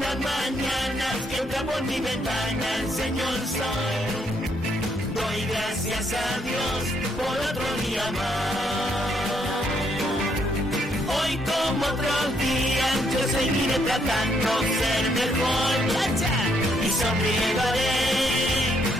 las mañanas que entra por mi ventana el señor sol. Doy gracias a Dios por otro día más. Hoy como otros días yo seguiré tratando ser mejor. Y sonriendo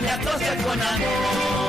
las cosas con amor.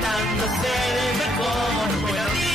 Tratando de mejor. Buenos días.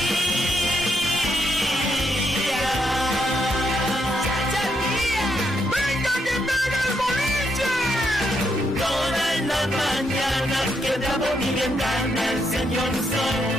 por mi ventana el señor sol.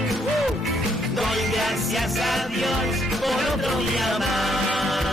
Doy gracias a Dios por otro día más.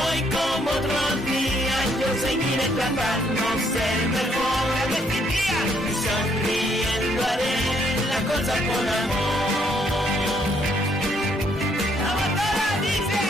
Hoy como otros días yo seguiré tratando ser mejor. Cosas con amor. dice,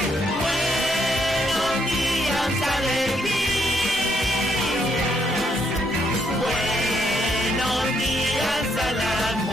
buenos días, alegría. al amor. Buenos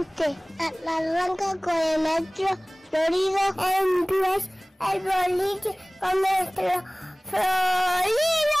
usted? La blanca con el metro Florido Honduras, el boliche con nuestro Florido.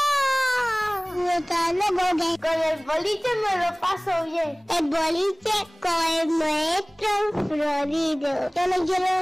con el boliche me lo paso bien. El boliche con el maestro Florido. Yo no quiero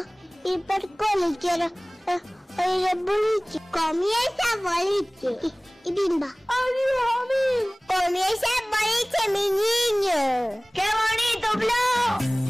ir por cole, quiero oír el boliche. Comienza el boliche. Y, bimba. ¡Adiós, a mí! Comienza el boliche, mi niño. ¡Qué bonito, Flo!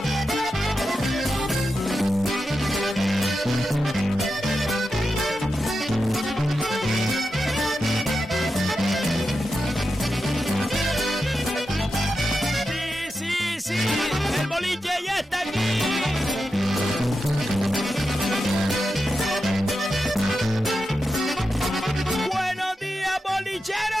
Buenos días, bolichero.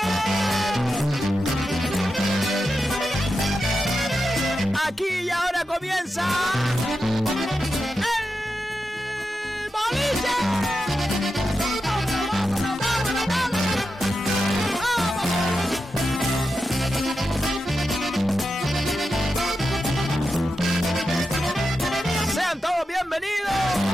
Aquí y ahora comienza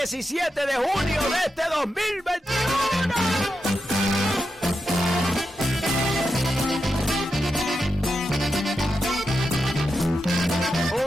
17 de junio de este 2021.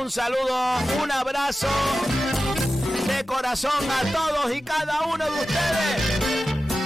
Un saludo, un abrazo de corazón a todos y cada uno de ustedes.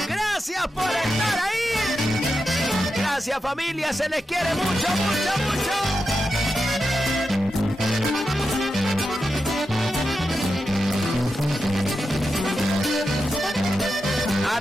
Gracias por estar ahí. Gracias familia, se les quiere mucho, mucho, mucho.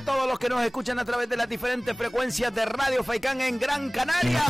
Todos los que nos escuchan a través de las diferentes frecuencias de Radio Faicán en Gran Canaria.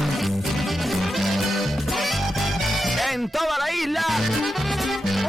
En toda la isla.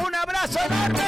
Un abrazo abrazo enorme.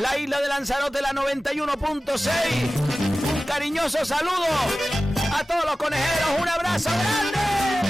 La isla de Lanzarote, la 91.6. Un cariñoso saludo a todos los conejeros. Un abrazo grande.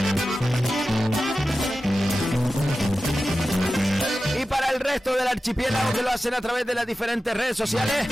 Resto del archipiélago que lo hacen a través de las diferentes redes sociales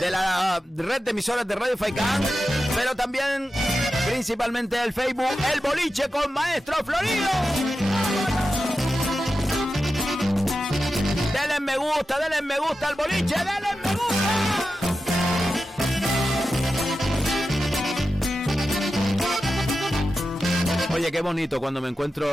de la red de emisoras de Radio Faicán, pero también principalmente el Facebook El Boliche con Maestro Florido. Denle me gusta, denle me gusta al boliche, denle me gusta. Oye, qué bonito cuando me encuentro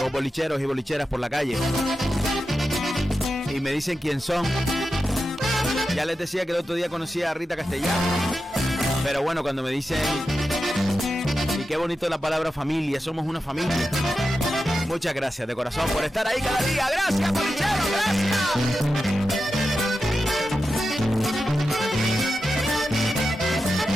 con bolicheros y bolicheras por la calle. Y me dicen quién son. Ya les decía que el otro día conocí a Rita Castellano. Pero bueno, cuando me dicen... Y qué bonito la palabra familia, somos una familia. Muchas gracias de corazón por estar ahí cada día. Gracias, bolichero, gracias.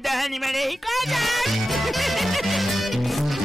Plantas, animales y cosas.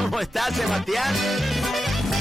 ¿Cómo estás, Sebastián?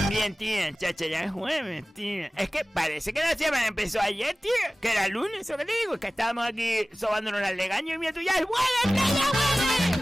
Bien, tía, chacha, ya es jueves, tía. Es que parece que la semana empezó ayer, tía. Que era lunes, eso que le digo. Que estábamos aquí sobándonos las legañas y mira tú, ya es jueves, ya es jueves.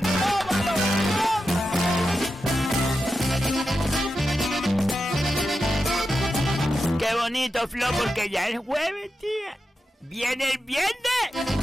Qué bonito, Flo, porque ya es jueves, tía. Viene el viernes.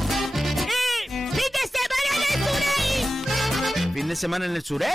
Fin de semana en el Surey.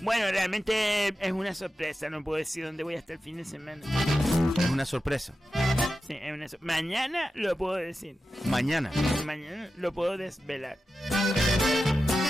Bueno, realmente es una sorpresa. No puedo decir dónde voy a estar el fin de semana. Es una sorpresa. Sí, es una sor- Mañana lo puedo decir. Mañana. Mañana lo puedo desvelar.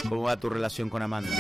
¿Cómo va tu relación con Amanda?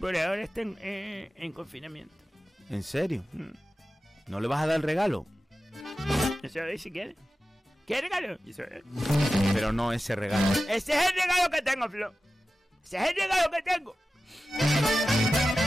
Por ahora está en, eh, en confinamiento. ¿En serio? Mm. ¿No le vas a dar el regalo? Eso es si quiere. ¿Qué regalo? Eso es. Pero no ese regalo. Ese es el regalo que tengo, Flo. Ese es el regalo que tengo.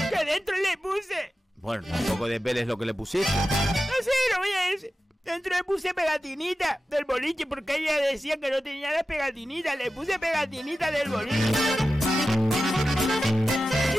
Que dentro le puse. Bueno, tampoco desveles lo que le pusiste. No sé, lo voy a decir. Dentro le puse pegatinita del boliche porque ella decía que no tenía las pegatinitas. Le puse pegatinita del boliche.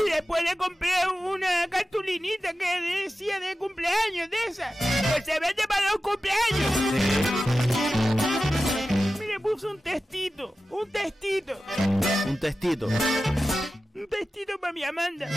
Y después le compré una cartulinita que decía de cumpleaños de esa. Que se vende para los cumpleaños. Le puse un testito. Un testito. Un testito. Un testito para mi Amanda.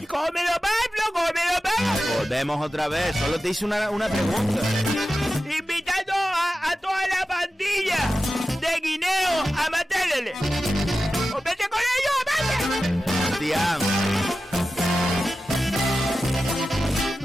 Y cómelo Pablo, cómelo Pablo. Volvemos otra vez. Solo te hice una, una pregunta. invitando a, a toda la pandilla de Guineo a matarle. ¡O vete con ellos! Tía,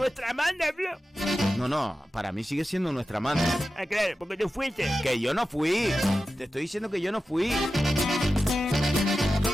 Nuestra Amanda, Flo. no, no. Para mí sigue siendo nuestra Amanda. Ah, claro, porque tú fuiste. Que yo no fui. Te estoy diciendo que yo no fui.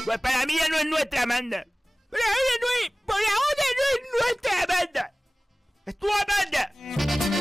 Pues para mí ya no es nuestra Amanda. Por ahora no es, por ahora no es nuestra Amanda. Es tu Amanda.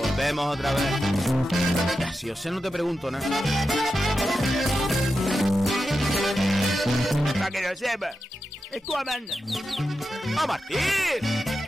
Volvemos otra vez. Ya, si yo sé, no te pregunto nada. Para que lo sepa. Es tu Amanda. ¡Ah, Martín!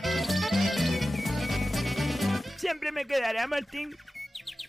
Siempre me quedará, Martín.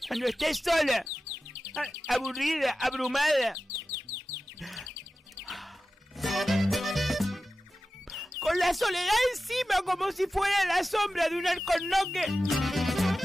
Cuando estés sola, aburrida, abrumada. Con la soledad encima, como si fuera la sombra de un alcornoque.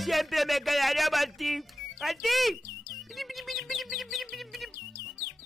Siempre me quedará, Martín. ¡Martín!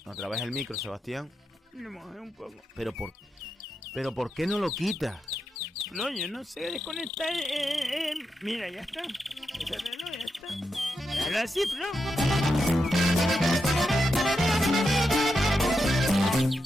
Otra vez el micro, Sebastián. Un poco. Pero por, pero ¿por qué no lo quitas? No, yo no sé desconectar. Mira, ya está. Ya está. Déjalo así, Flo.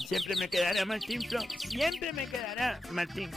Siempre me quedará Martín, Flo. Siempre me quedará Martín.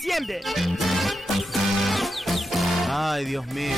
Siempre. Ay, Dios mío.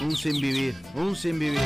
Un sin vivir, un sin vivir.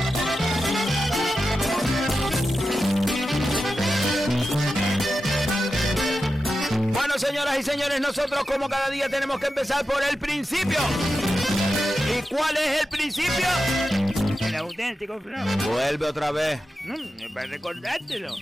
Bueno, señoras y señores, nosotros como cada día tenemos que empezar por el principio. ¿Y cuál es el principio? El auténtico. Vuelve otra vez. Es para recordártelo.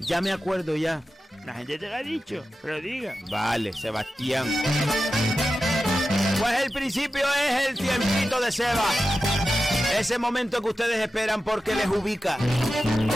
Ya me acuerdo ya. La gente te lo ha dicho, pero diga. Vale, Sebastián. Pues el principio es el tiempito de Seba. Ese momento que ustedes esperan porque les ubica.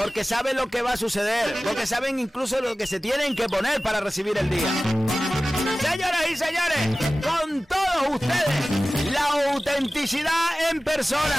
Porque saben lo que va a suceder. Porque saben incluso lo que se tienen que poner para recibir el día. Señoras y señores, con todos ustedes, la autenticidad en persona.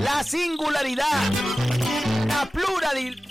La singularidad. La pluralidad.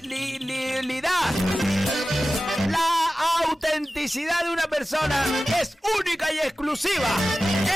La autenticidad de una persona es única y exclusiva.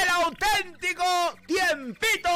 El auténtico tiempito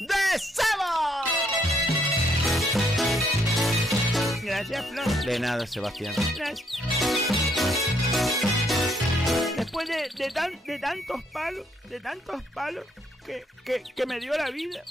de Seba. Gracias, Flor. De nada, Sebastián. Gracias. Después de, de, tan- de tantos palos, de tantos palos que, que, que me dio la vida,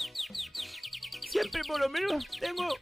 siempre por lo menos tengo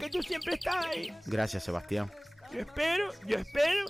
que tú siempre estás ahí. Gracias, Sebastián. Yo espero, yo espero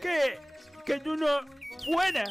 que, que tú no fueras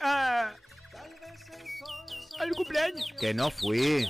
a, al cumpleaños. Que no fui.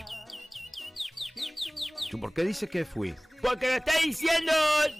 ¿Tú por qué dices que fui? Porque lo está diciendo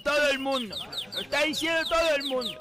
todo el mundo. Lo está diciendo todo el mundo.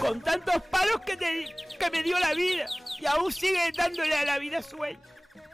Con tantos palos que, te, que me dio la vida y aún sigue dándole a la vida sueño.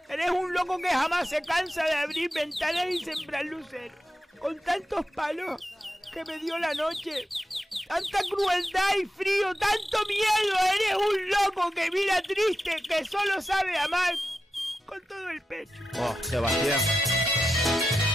Eres un loco que jamás se cansa de abrir ventanas y sembrar luceros. Con tantos palos que me dio la noche. Tanta crueldad y frío, tanto miedo. Eres un loco que mira triste, que solo sabe amar con todo el pecho. Oh, Sebastián.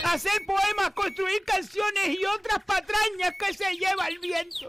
Hacer poemas, construir canciones y otras patrañas que se lleva el viento.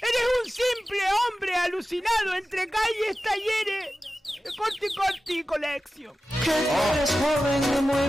Eres un simple hombre alucinado entre calles, talleres, corti corti colección.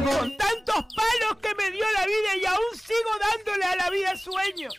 Con tantos palos que me dio la vida y aún sigo dándole a la vida sueños.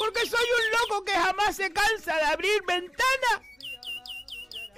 Porque soy un loco que jamás se cansa de abrir ventanas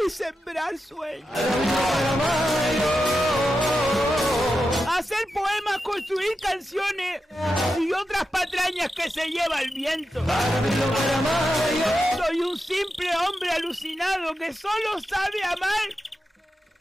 y sembrar sueños. Hacer poemas, construir canciones y otras patrañas que se lleva el viento. Soy un simple hombre alucinado que solo sabe amar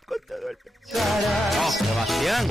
con todo el pecho. Oh, Sebastián.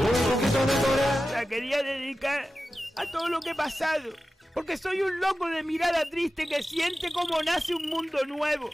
La quería dedicar a todo lo que he pasado. Porque soy un loco de mirada triste que siente como nace un mundo nuevo.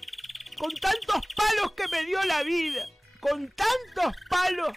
Con tantos palos que me dio la vida. Con tantos palos.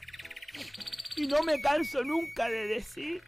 Y no me canso nunca de decir.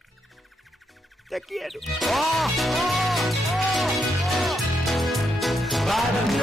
Te quiero.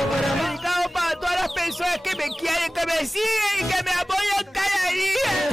Dedicado para todas las personas que me quieren, que me siguen y que me apoyan cada día.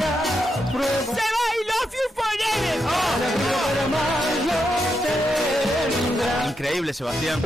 Se va Increíble, Sebastián.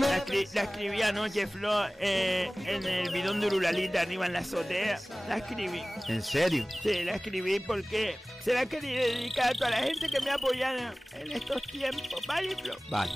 La, escri- la escribí anoche, Flo, eh, en el bidón de Urulalita arriba en la azotea. La escribí. ¿En serio? Sí, la escribí porque se la quería dedicar a toda la gente que me ha apoyado en estos tiempos. ¿Vale, Flo? Vale.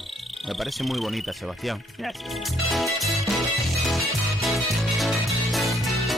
Me parece muy bonita, Sebastián. Gracias.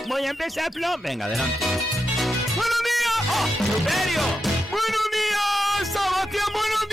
Voy a empezar, Flo. Venga, adelante. ¡Buenos días! ¡Oh! ¡Buenos días, Sebastián! ¡Buenos!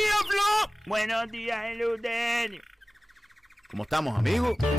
¡Buenos días, Eleuterio! ¿Cómo estamos, amigos? Yeah,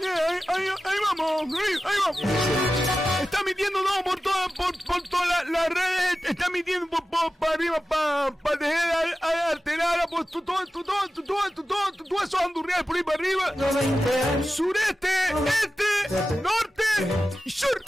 yeah, ahí, ahí- ahí vamos, ahí, ahí vamos. Está metiendo todo por todas por, por todas las las redes, está metiendo por, por, para arriba, para pa Tejeda, a- a- alterada, por tu- todo, tu- todo, todo, todo, tu- todos esos andurriales por ahí para arriba. Sureste, este, norte y sur.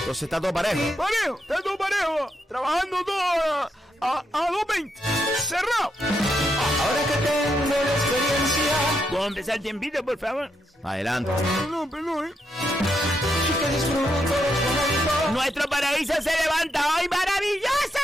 Entonces está todo parejo. Parejo, está todo parejo, trabajando todo a, a, a 2.20, cerrado. Ahora que tengo la experiencia, ¿Puedo empezar el tiempito, por favor? Adelante. No, perdón, eh. que disfruto los momentos. Nuestro paraíso se levanta hoy maravilloso,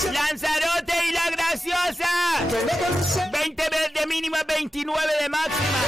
se Lanzarote y la graciosa. me cansé, 20 de- mínima, 29 de máxima.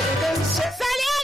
me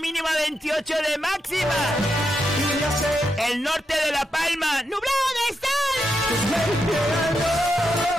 mínima, 28 de máxima. El norte de La Palma, nublado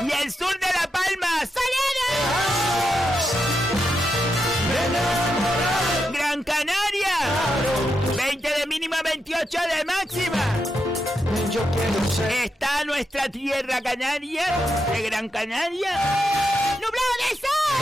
me Y el sur de La Palma, soleado. Gran Canaria, 20 de mínima, 29 28 de máxima. Está nuestra tierra canaria, de Gran Canaria. ¡Nublado de sol!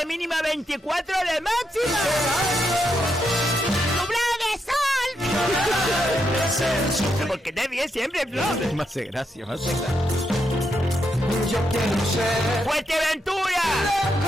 De mínima, 24 de máxima. ¡Nublado de sol! ¿Por qué te ríes siempre, Flor? Me hace gracia, me hace gracia. Yo quiero ser ¡Fuerteventura!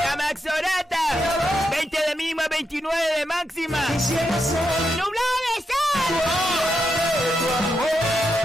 ¡La Maxorata! 20 de mínima, 29 de máxima. Quisiera ser ¡Nublado de sol!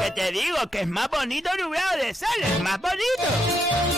Que te digo que es más bonito nublado de sol, es más bonito.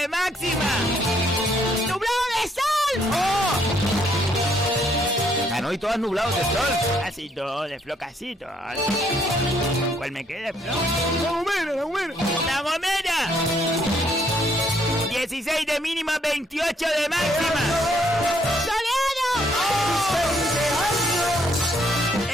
De máxima. ¡Nublado de sol! ¡Oh! Ganó y todas nublados de sol. Casi todo, de flocacito. ¿Cuál me queda, Flo? La gomera, la gomera. ¡La Gomera! 16 de mínima, 28 de máxima. ¡Soleado!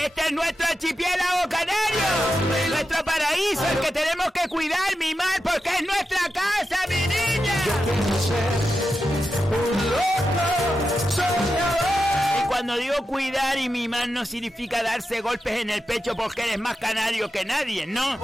Este es nuestro archipiélago canario, nuestro paraíso, el que tenemos que cuidar, mimar, porque es nuestra Y cuando digo cuidar y mimar no significa darse golpes en el pecho porque eres más canario que nadie, ¿no?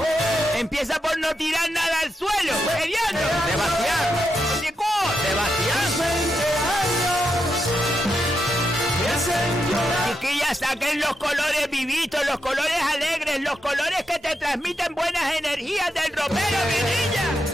Empieza por no tirar nada al suelo, ¡Hediando! Sebastián. ¡Chico! Sebastián. 20 años me hacen llorar Chiquillas, saquen los colores vivitos, los colores alegres, los colores que te transmiten buenas energías del ropero, mi niña.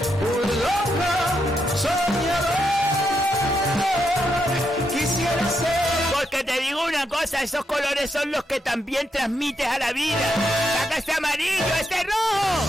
Cosa, esos colores son los que también transmites a la vida. Saca ese amarillo, ese rojo,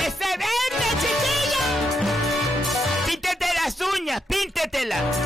ese verde, chiquillo. Píntete las uñas, píntetelas.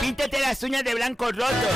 Píntete las uñas de blanco roto.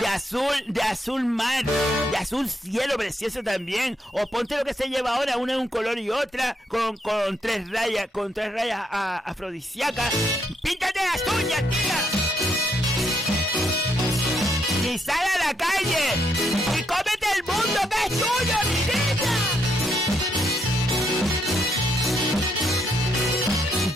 De azul, de azul mar, de azul cielo precioso también. O ponte lo que se lleva ahora, una de un color y otra, con, con tres rayas, con tres rayas afrodisíacas. Píntate las uñas, tía. Y sal a la calle. Y cómete el mundo que es tuyo, mi niña.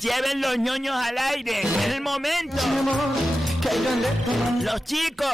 Lleven los ñoños al aire, es el momento. Los chicos,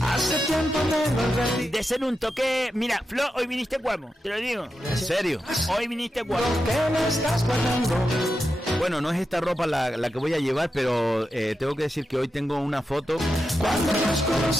Hace tiempo me de ser un toque. Mira, Flo, hoy viniste guapo, te lo digo. ¿En serio? Hoy viniste guapo. que me estás guardando Bueno, no es esta ropa la, que voy a llevar, pero eh, tengo que decir que hoy tengo una foto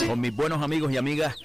con mis buenos amigos y amigas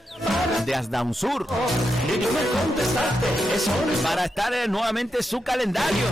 de Asdown Sur para estar eh, nuevamente su calendario.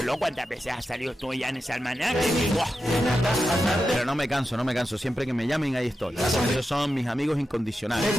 Flo, ¿cuántas veces has salido tú ya en ese almanaque? Pero no me canso, no me canso. Siempre que me llamen, ahí estoy. Ellos son mis amigos incondicionales.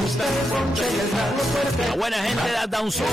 La buena gente de Asdown Sur.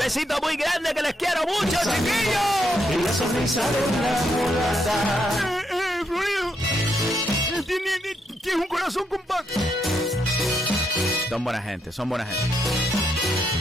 Besito muy grande que les quiero mucho, chiquillos. Eh, eh, Florido. Tiene, tiene un corazón compacto. Son buena gente, son buena gente.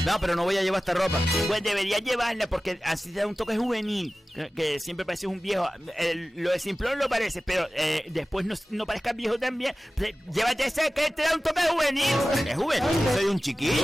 No, pero no voy a llevar esta ropa. Pues deberías llevarla porque así te da un toque juvenil. Que, que siempre pareces un viejo. El- lo de Simplón lo parece, pero eh, después no, no parezcas viejo también. Pues, Llévate ese que te da un toque juvenil. Es juvenil, soy un chiquillo.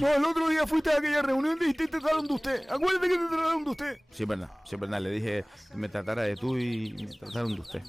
No, el otro día fuiste a aquella reunión y te trataron de usted. Acuérdate que te trataron de usted. Sí, verdad, sí, verdad. Le dije que me tratara de tú y me trataron de usted.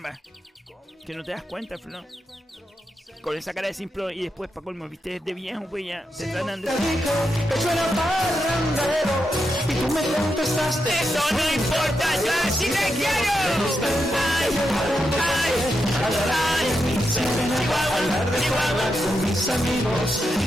Bah, Que no te das cuenta, Flo. Con esa cara de simple y después, para colmo, viste de viejo, pues ya te tratan de. Te dije que yo era parrandero y tú me contestaste Eso no importa, yo así te quiero. Ay, ay, ay.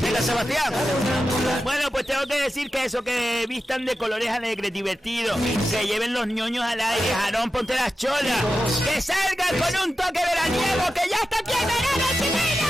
Venga, Sebastián. Bueno, pues tengo que decir que eso, que vistan de colores alegres, divertidos, que lleven los ñoños al aire, Jarón, ponte las cholas, que salgan con un toque veraniego, que ya está aquí el verano, chiquilla.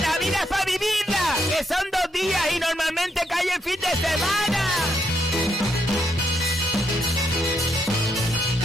La vida es para vivirla, que son dos días y normalmente cae el fin de semana.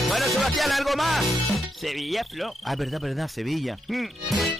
Bueno, Sebastián, ¿algo más? Sevilla, Flo. Ah, verdad, verdad, Sevilla. Mm.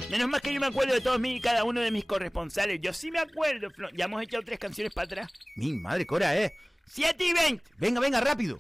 Menos más que yo me acuerdo de todos mis y cada uno de mis corresponsales. Yo sí me acuerdo, Flo. Ya hemos echado tres canciones para atrás. Mi madre, Cora, ¿eh? 7 y 20. Venga, venga, rápido.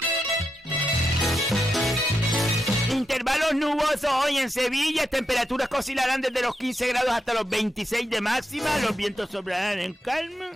Intervalo menos nuboso hoy en Sevilla. Temperaturas oscilarán desde los 15 grados hasta los 26 de máxima. Los vientos soplarán en calma.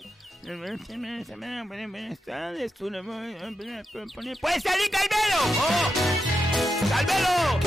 ¡Puede salir Calvero! ¡Oh! ¡Calvero!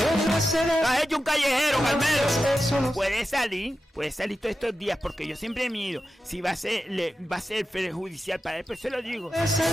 Has hecho un callejero, Calvero. Puede salir, puede salir todos estos días porque yo siempre mido si va a ser, le, va a ser perjudicial para él, pues se lo digo.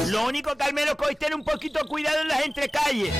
Lo único, Calvero, que hoy ten un poquito cuidado en las entrecalles,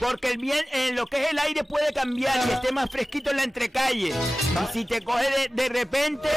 porque el bien, en lo que es el aire puede cambiar y esté más fresquito en la entrecalle. Y si te coge de, de repente,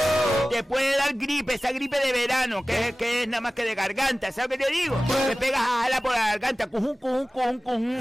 te puede dar gripe, esa gripe de verano, que es, que es nada más que de garganta, ¿sabes qué te digo? Te pegas a jala por la garganta, cujun, cujun, cujun, cujun.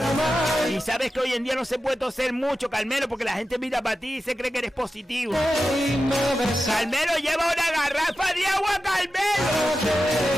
Y sabes que hoy en día no se puede toser mucho, Calmero, porque la gente mira para ti y se cree que eres positivo. Calmero, lleva una garrafa de agua, Calmero.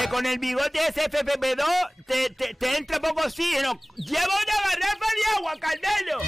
Que con el bigote ese FFP2 te, te, te entra poco oxígeno. Lleva una garrafa de agua, Calmero.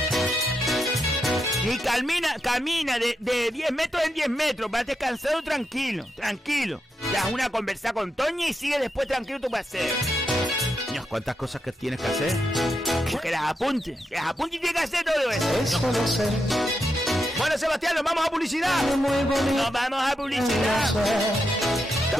Y camina, camina de, de 10 metros en 10 metros, vas descansado tranquilo, tranquilo. Ya es una conversa con Toña y sigue después tranquilo tu paseo. Dios, ¿Cuántas cosas que tienes que hacer? Que las apunte, que las apunte y tiene que hacer todo eso. Eso lo sé, Bueno, Sebastián, nos vamos a publicidad. muy bonito. Nos vamos a publicidad.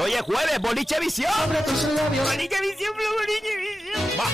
Hoy es jueves, boliche visión. Boliche visión, boliche visión. Va.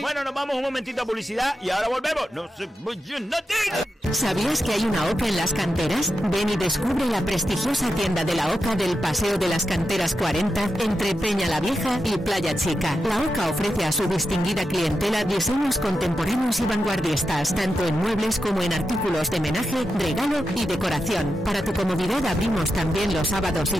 Bueno, nos vamos un momentito a publicidad y ahora volvemos. No se vayan, no te- ¿Sabías que hay una OCA en las canteras? Ven y descubre la prestigiosa tienda de la OCA del Paseo de las Canteras 40 entre Peña la Vieja y Playa Chica. La OCA ofrece a su distinguida clientela diseños contemporáneos y vanguardistas, tanto en muebles como en artículos de menaje, regalo y decoración. Para tu comodidad abrimos también los sábados y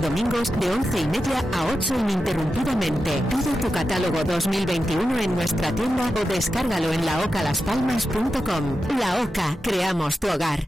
domingos de 11 y media a 8 ininterrumpidamente. Pide tu catálogo 2021 en nuestra tienda o descárgalo en laocalaspalmas.com. La OCA, creamos tu hogar.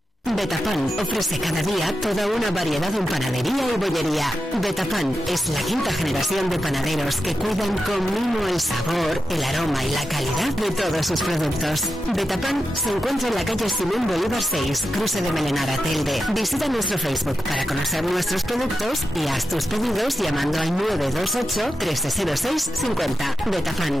Betapan ofrece cada día toda una variedad en panadería y bollería. Betapan es la quinta generación de panaderos que cuidan con mimo el sabor, el aroma y la calidad de todos sus productos. Betapan se encuentra en la calle Simón Bolívar 6, cruce de Melenara Telde. Visita nuestro Facebook para conocer nuestros productos y haz tus pedidos llamando al 928 1306 50. Betapan,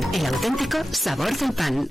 el auténtico sabor del pan.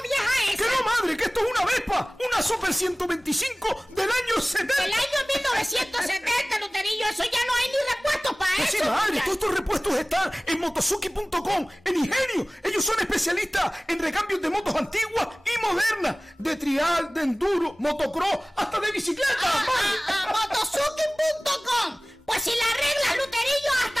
Madre! ¡Que esto es una Vespa! ¡Una Super 125 del año 70! ¡El año 1970, Eleuterillo! ¡Eso ya no hay ni repuestos para Pues sí, eso! madre, Ya- todos estos repuestos están en motosuki.com, en Ingenio. Ellos son especialistas en recambios de motos antiguas y modernas, de trial, de enduro, motocross, hasta de bicicleta. Ah, madre. ah, ah, Motosuki.com Pues si la arreglas, Luterillo, hasta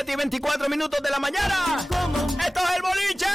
7 y 24 minutos de la mañana. Esto es el boliche.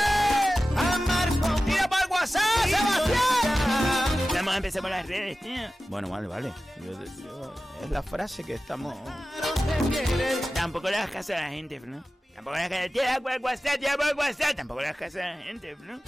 Tira para el WhatsApp, Sebastián. Vamos, empecemos las redes, tío. Bueno, vale, vale. Yo, yo, es la frase que estamos. Tampoco le das caso a la gente, ¿no? Tampoco le das caso. Tira para el WhatsApp, tira para el WhatsApp. Tampoco le das caso a la gente, ¿no?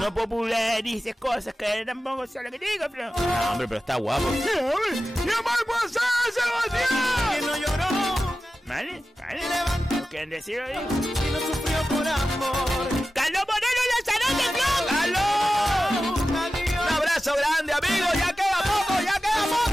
No popularices cosas que tampoco sé lo que digo, pero. No, hombre, pero está guapo. ¡Llama al WhatsApp, Sebastián! ¡Que no lloró! ¿Vale? ¿Vale? ¿Quién decir hoy? Y no sufrió por amor. ¡Carlos Moreno Un abrazo grande, amigo. Ya queda poco, ya queda poco.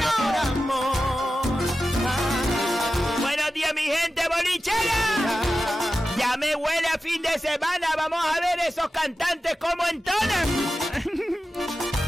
Buenos días, mi gente bolichera. Ya me huele a fin de semana. Vamos a ver esos cantantes cómo entonan.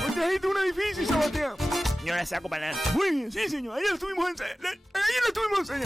Hoy trajiste una difícil, Sebastián. Saco para nada. Muy bien, sí, señor. Ayer estuvimos en... Ayer estuvimos en...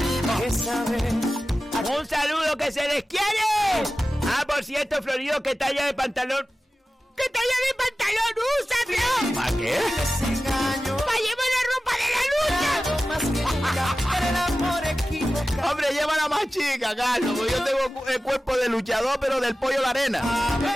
Un saludo que se les quiere. Ah, por cierto, Florido, ¿qué talla de pantalón? ¿Qué talla de pantalón usas? ¿Para qué? ¡Para llevar la ropa de la lucha! Hombre, lleva la más chica, Carlos. porque Yo tengo el cuerpo de luchador, pero del pollo de la arena.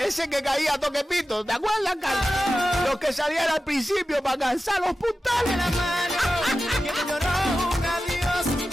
Ese que caía a toquepito, ¿te acuerdas, Carlos? Los que salían al principio para cansar los puntales.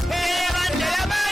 ¡Que levante la mano!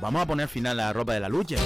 Vamos a poner final a la ropa de la lucha.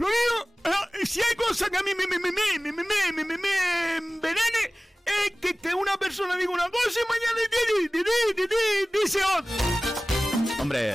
Florido, eh, si hay cosas que a mí me, me, me, me, me, me, me, me, me, me envenene, es que, que una persona diga una cosa y mañana di- di- di- di- di- dice otra. Hombre,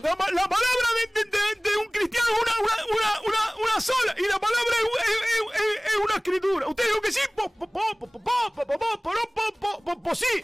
La, pa- la palabra de, de- de- de un cristiano es una, una, una, una, una sola y la palabra es, es- es- es- es una escritura. Usted dijo que sí, po, po, po, po, po, po, po, po, po, po, po, po, po, po, sí.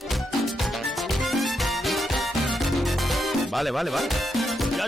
vale, vale, vale.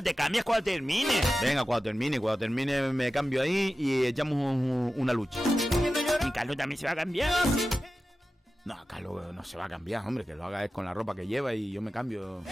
Te cambias cuando termine. Venga, cuando termine, cuando termine me cambio ahí y echamos un- una lucha. Y Carlos también se va a cambiar. No, Carlos no se va a cambiar, hombre, que lo haga es con la ropa que lleva y yo me cambio.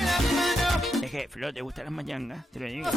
Es que, Flo, ¿te gustan las mayangas? Te lo digo.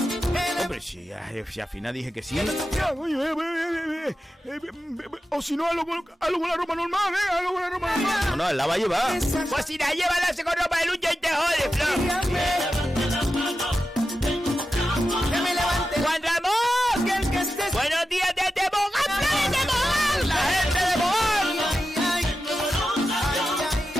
Hombre, si, eh, si al final dije que sí. O si no, hazlo con, hazlo con la ropa normal, ¿eh? Hazlo con la ropa normal. No, no, él la va a llevar. Pues si la lleva, la hace con ropa de lucha y te jode, Flo.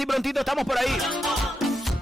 Si prontito estamos por ahí.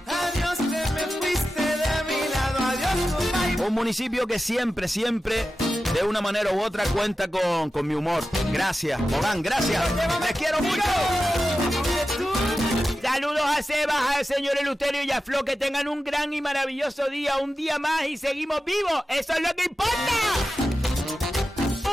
Adiós, que me fuiste de mi lado. Adiós. Un municipio que siempre, siempre, de una manera u otra, cuenta con, con mi humor. Gracias, Mogán, gracias. Les quiero mucho. Saludos a Sebas, al señor Eleuterio y a Flo. Que tengan un gran y maravilloso día. Un día más y seguimos vivos. Eso es lo que importa.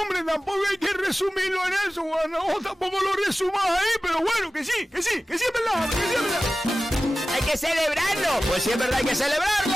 Hombre, tampoco hay que resumirlo en eso, Juan. No, tampoco lo resumas ahí, pero bueno, que sí, que sí, que sí es verdad, que sí es verdad. Hay que celebrarlo. Pues sí, es verdad, hay que celebrarlo.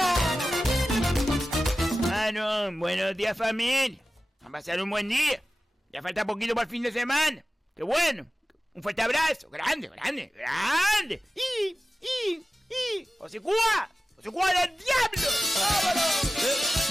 Bueno, buenos días familia. A pasar un buen día. Ya falta poquito para el fin de semana. Qué bueno. Un fuerte abrazo. Grande, grande, grande. Y, y, y. Osicua. Osicua del diablo.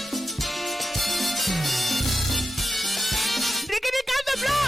¡Ricky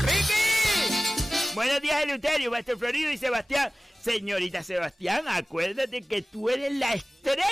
¡Ricky! Buenos días, Eleuterio, Maestro Florido y Sebastián. Señorita Sebastián, acuérdate que tú eres la estrella,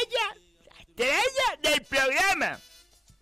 la estrella del programa.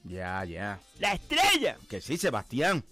Ya, ya. La estrella. Que sí, Sebastián.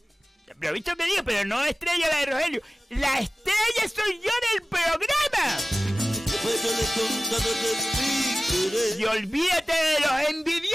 Pero visto que digo, pero no estrella la de Rogelio. La estrella soy yo del programa. Y olvídate de los envidiosos.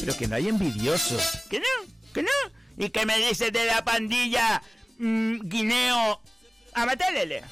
Pero que no hay envidioso. ¿Que no? ¿Que no? ¿Y qué me dices de la pandilla mm, Guineo Amatelele?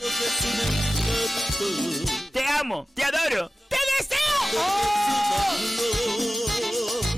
Te amo, te adoro, te deseo. ¡Oh!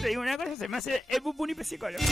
Te digo una cosa, se me hace el bubuni psicólogo.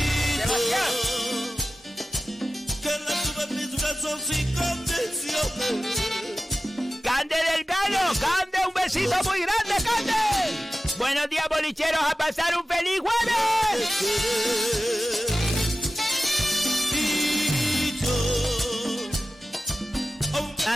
¡Cande Delgado! ¡Cande! ¡Un besito muy grande, Cande! Buenos días, bolicheros, a pasar un feliz jueves.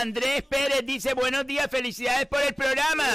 Andrés Pérez dice buenos días, felicidades por el programa.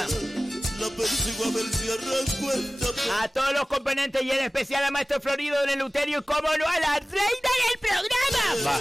A todos los componentes y en especial a Maestro Florido en el Luterio, como no a la reina del programa. Va.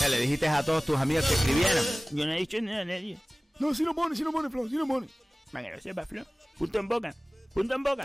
Ya le dijiste a todos tus amigos que escribieran. Yo no he dicho nada a nadie. No, si lo pone, si lo pone, Flo, si lo pone. Para que lo sepa, Flo. Punto en boca. Punto en boca.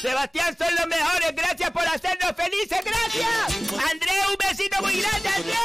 Sebastián, son los mejores. Gracias por hacernos felices. Gracias. Andrés, un besito muy grande, Andrés.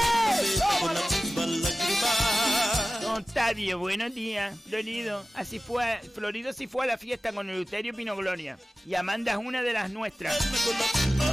Octavio, buenos días. Florido, así fue. Florido sí fue a la fiesta con Eleuterio Pino Gloria. Y Amanda es una de las nuestras.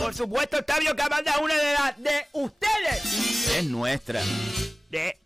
Por supuesto, Octavio, que Amanda es una de las de ustedes. Es nuestra. De.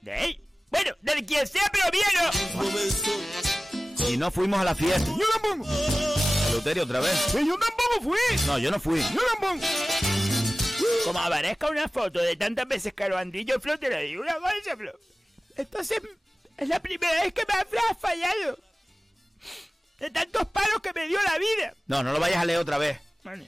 De él. Bueno, de quien sea, pero. ¿no? Y no fuimos a la fiesta. Yo tampoco. Eleuterio otra vez. Yo tampoco fui. No, yo no fui. Yo tampoco. Como aparezca una foto de tantas veces que lo han dicho, Flo, te lo digo una cosa, Flo. Entonces, es la primera vez que me ha fallado. De tantos palos que me dio la vida. No, no lo vayas a leer otra vez. Vale.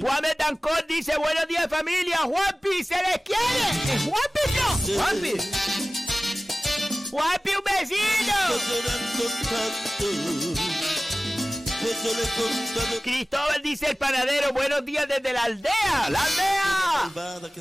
Juan Betancor dice, buenos días familia, Juanpi, se les quiere. ¿Es Juanpi no? Juanpi. Juanpi, un besito. Cristóbal dice el panadero, buenos días desde la aldea, la aldea.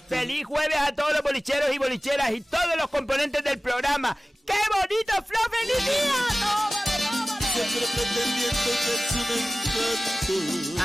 Feliz jueves a todos los bolicheros y bolicheras y todos los componentes del programa. ¡Qué bonito, Flo! ¡Feliz día!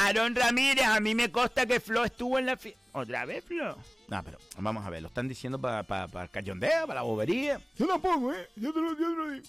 Aaron Ramírez, a mí me consta que Flo estuvo en la fiesta. ¿Otra vez, Flo? No, pero vamos a ver, lo están diciendo para pa, pa cachondeo, para la bobería. Yo tampoco, ¿eh? Yo te lo, yo te lo digo.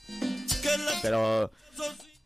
Pero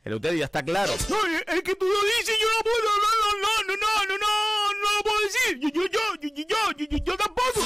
Eleuterio ya está claro. No, es que tú lo dices, yo no puedo, no, no, no, no, no, no, no lo puedo decir. Yo, yo, yo, yo, yo, yo, yo tampoco.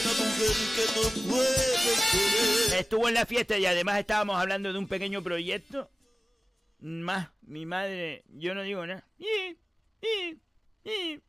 Estuvo en la fiesta y además estábamos hablando de un pequeño proyecto. Más, mi madre, yo no digo nada. Y, y, y,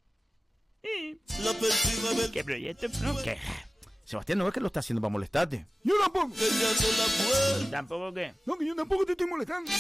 y. ¿Qué proyecto? No, ¿qué? Sebastián, no es que lo está haciendo para molestarte. Yo tampoco. ¿Tampoco qué? No, que yo tampoco te estoy molestando.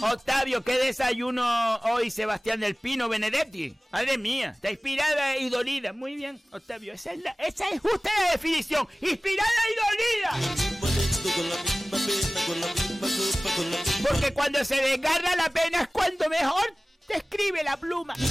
Octavio, ¿qué desayuno hoy Sebastián del Pino Benedetti? Madre mía, está inspirada y dolida. Muy bien, Octavio, esa es, la, esa es justa la definición. Inspirada y dolida. Porque cuando se desgarra la pena es cuando mejor te escribe la pluma.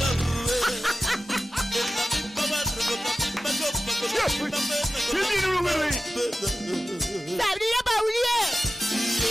¡Sabrina Paulier!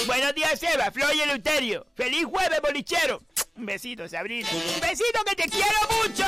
Buenos días, Seba, Flo y Eleuterio. ¡Feliz jueves, bolichero! Un besito, Sabrina. Un besito que te quiero mucho.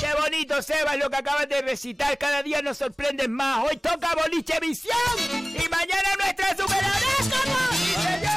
Qué bonito, Seba, lo que acabas de recitar. Cada día nos sorprendes más. Hoy toca Boliche Visión. Y mañana nuestra super horóscopo. ¡Sí,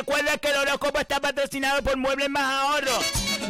señor! Recuerda que el horóscopo está patrocinado por Muebles Más Ahorro.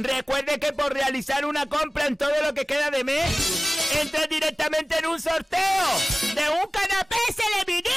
Recuerde que por realizar una compra en todo lo que queda de mes, entra directamente en un sorteo de un canapé Celevinilla.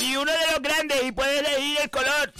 Y uno de los grandes y puedes elegir el color.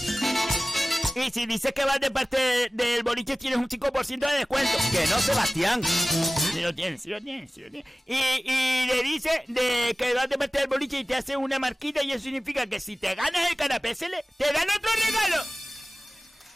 Y si dices que vas de parte de- del boliche tienes un 5% de descuento. Que no, Sebastián. Si lo tienes, si lo tienes, si lo tienes. Y, y le dice de que vas de parte del boliche y te hace una marquita y eso significa que si te ganas el canapé Cele, te dan otro regalo.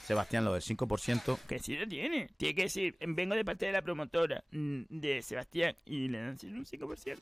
Sebastián, lo del 5%. Que sí lo tiene. Tiene que decir, vengo de parte de la promotora mm, de Sebastián y le dan un 5%.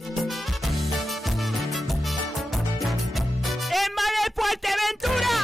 ¡Emma de Fuerteventura!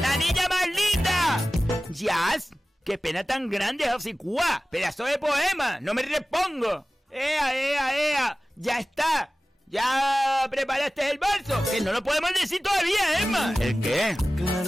¡La niña más linda! ¡Jazz! ¡Qué pena tan grande, Josicua! ¡Pedazo de poema! ¡No me repongo! ¡Ea, ea, ea! ¡Ya está! ¿Ya preparaste el verso? Que no lo podemos decir todavía, Emma. ¿El qué?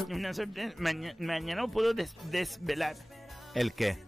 Una sorpresa. Maña- mañana puedo des- desvelar. ¿El qué?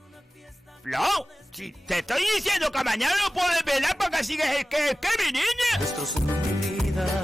Flo, si te estoy diciendo que mañana lo puedo desvelar para que sigas el que, el que, mi niña.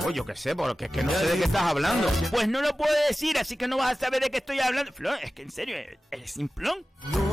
Oye, yo qué sé, porque es que no sé de qué estás hablando. Pues no lo puedo decir, así que no vas a saber de qué estoy hablando. Flo, es que en serio, eres- simplón.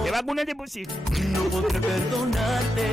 ¿Qué vacuna te pusiste? No podré perdonarte,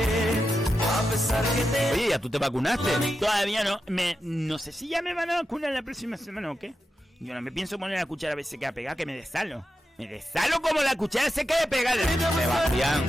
a pesar que te Oye, ¿ya tú te vacunaste? Todavía no. Me, no sé si ya me van a vacunar la próxima semana o qué. Yo no me pienso poner la cuchara a ver si se queda pegada, que me desalo. Me desalo como la cuchara se quede pegada. Sebastián.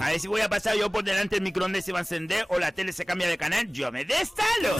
A ver si voy a pasar yo por delante el microondas se va a encender o la tele se cambia de canal. Yo me desalo.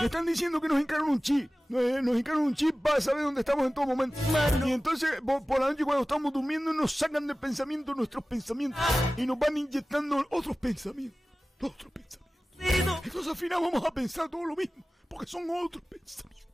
Me están diciendo que nos hincaron un chip. Eh, Nos hincaron un chip para saber dónde estamos en todo momento. Y entonces, por, por la noche cuando estamos durmiendo, nos sacan del pensamiento nuestros pensamientos. Y nos van inyectando otros pensamientos. Otros pensamientos. Entonces al final vamos a pensar todo lo mismo. Porque son otros pensamientos.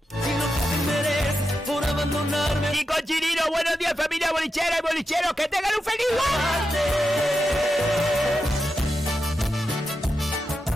Por abandonarme. Chico Chirino, buenos días familia bolichera y bolicheros. Que tengan un feliz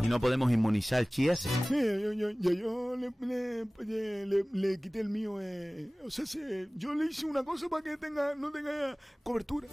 Y no podemos inmunizar el chi ese. Sí, yo, yo, yo, yo le, le, le- le- quité el mío. eh, o sea, se- yo le hice una cosa para que tenga, no tenga cobertura.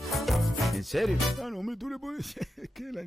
¿En serio? Ah, no, hombre, tú le puedes es que la.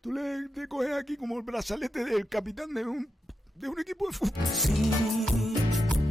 Tú le te coges aquí como el brazalete del capitán de un, de un equipo de fútbol.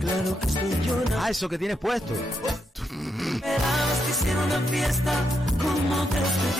Claro que estoy llorando. Ah, eso que tienes puesto.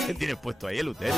¿Qué tienes puesto ahí, el utero?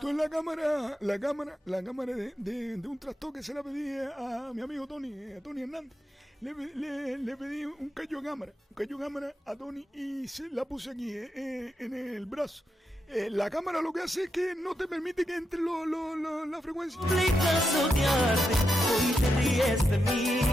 Tú en la cámara, la cámara, la cámara de, de, de un trastoque se la pedí a mi amigo Tony, a Tony Hernández. Le, le- le pedí un callo de cámara, un callo de cámara a Tony y se la puse aquí eh, eh, en el brazo. Eh, la cámara lo que hace es que no te permite que entre lo, lo- lo- la frecuencia.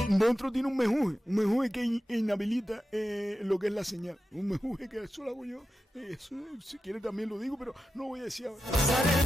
Dentro tiene un mejuje, un mejuje que in- inhabilita eh, lo que es la señal. Un mejuje que eso lo hago yo. eh, eso, si quieres también lo digo, pero no voy a decir ahora.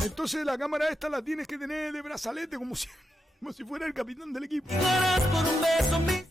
Entonces la cámara esta la tienes que tener de brazalete como si, como si fuera el capitán del equipo.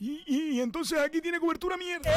Y, y- y entonces aquí tiene cobertura mierda.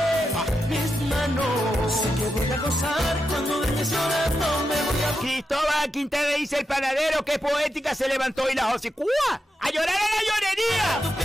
Cristóbal Quintana dice el panadero que poética se levantó y la hocicúa a llorar a la llorería.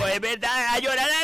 Pues es verdad, a llorar a la, a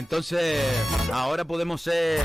Entonces, ahora podemos ser.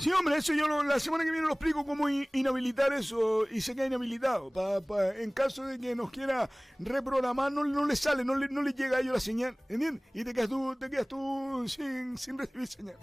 Sí, hombre, eso yo lo- la semana que viene lo explico cómo in- inhabilitar eso y se queda inhabilitado. Pa- pa- en caso de que nos quiera reprogramar, no, no le sale, no le, no le llega a ellos la señal, ¿entiendes? Y te quedas tú, te quedas tú sin, sin recibir señal.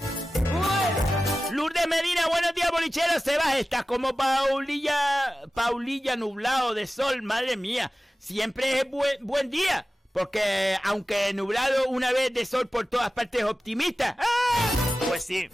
Lourdes Medina, buenos días, bolicheros. Sebas, estás como Paulilla, Paulilla nublado de sol, madre mía. Siempre es buen, buen día. Porque aunque nublado una vez de sol por todas partes es optimista. ¡Ah! Pues sí.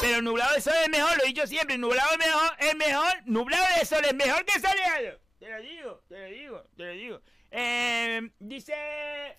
Pero nublado de sol es mejor, lo he dicho siempre. Nublado es mejor, es mejor. Nublado de sol es mejor que soleado. Te lo digo, te lo digo, te lo digo. Eh, dice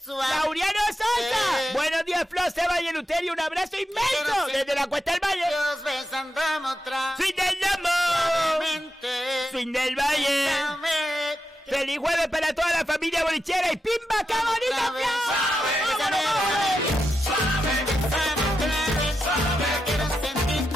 Lauriano Sosa. Eh. Buenos días, Flor, Seba y Eluterio. Un abrazo inmenso desde la Cuesta del Valle. Dios besando otra. Swing del amor. Swing del Valle. Feliz jueves para toda la familia bolichera y pimba, qué bonita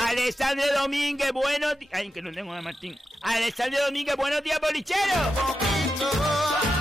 Alessandro Domínguez, buenos días. Ay, que no tengo a Martín. Alessandro Domínguez, buenos días, bolichero.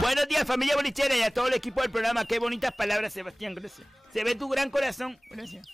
Buenos días, familia bolichera y a todo el equipo del programa. Qué bonitas palabras, Sebastián. Gracias. Se ve tu gran corazón. Gracias.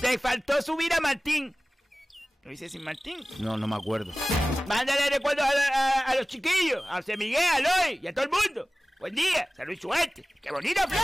Te faltó subir a Martín. ¿Lo hice sin Martín? No, no me acuerdo. Mándale recuerdos a, a- a los chiquillos, a José Miguel, a Loy y a todo el mundo. Buen día, salud y suerte. ¡Qué bonito, Flor!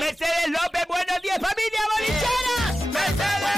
Mercedes López, buenos días, familia bolichera. Mercedes.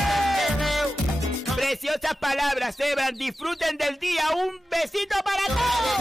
Preciosas palabras, Evan. Disfruten del día. Un besito para todos.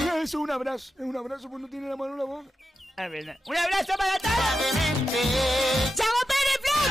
Eso es un abrazo, es un abrazo porque no tiene la mano en la boca. Ah, verdad. Un abrazo para todos. ¡Chavo Pérez Flor!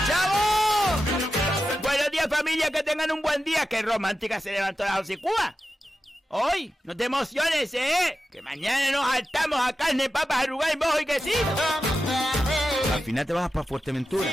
¡Chavo! Buenos días, familia. Que tengan un buen día. Qué romántica se levantó la Cuba. Hoy, no te emociones, ¿eh? Que mañana nos saltamos a carne, papas, arrugar y mojo y quesito. Al final te vas para Fuerteventura.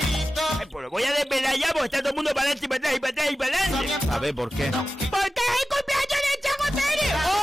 Ay, pues lo voy a desvelar ya porque está todo el mundo para adelante y para atrás y para atrás y para adelante. A ver, ¿por qué? Porque es el cumpleaños de Chavo Pérez. ¡Oh!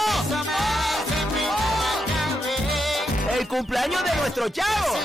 El cumpleaños de nuestro chavo.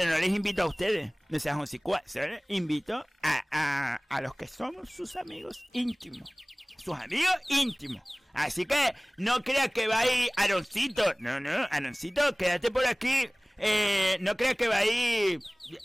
Pero no les invito a ustedes, no sean les invito a, a, a los que somos sus amigos íntimos. Sus amigos íntimos. Así que no creas que va a ir Aroncito. No, no, Aroncito, quédate por aquí. Eh, no creas que va a ir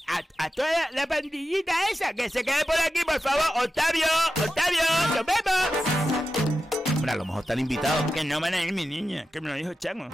a, a toda la pandillita esa. Que se quede por aquí, por favor. Octavio, Octavio, nos vemos. Hombre, a lo mejor están invitados. Que no van a ir mi niña, que me lo dijo Chango.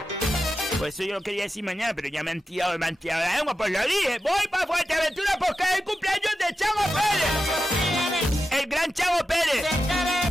Por eso yo lo quería decir mañana, pero ya me han tirado, me han tirado la lengua, pues lo dije. Voy para Fuerteventura porque es el cumpleaños de Chavo Pérez. El gran Chavo Pérez.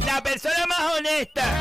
La persona más honesta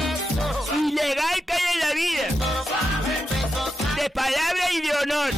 y legal que hay en la vida. De palabra y de honor.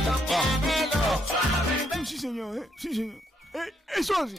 Sí, señor, eh, sí, señor. Eh, eso así.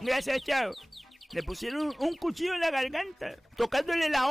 Gracias, Chavo. Le pusieron un cuchillo en la garganta, tocándole la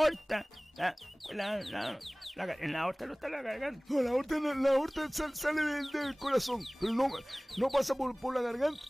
la- la- la- en la aorta no está la garganta. No, la aorta, la aorta sal- sale del, del corazón, pero no, no pasa por, por la garganta.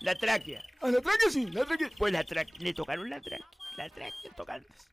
La tráquea. A la tráquea sí, la tráquea. Pues la tráquea, le tocaron la tráquea, la tráquea tocándose.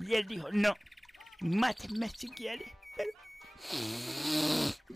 Y él dijo, no, mátenme si quieres, pero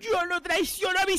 yo no traiciono a mi.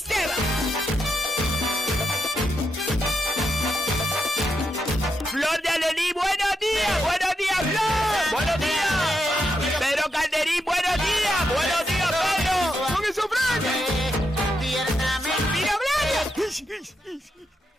Flor de Alelí, buenos días,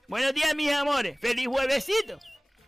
Buenos días, mis amores. Feliz juevesito.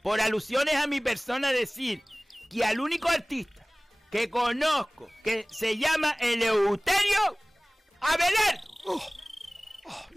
Por alusiones a mi persona decir que al único artista que conozco que se llama Eleuterio Abelardo. Oh,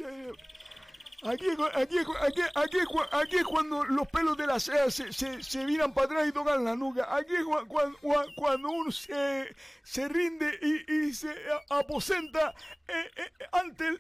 ay. Aquí, aquí, aquí, aquí, es cuando los pelos de la ceja se, se, se viran para atrás y tocan la nuca. Aquí es cua- cua- cua- cuando uno se, se rinde y, y se aposenta eh, eh, ante l-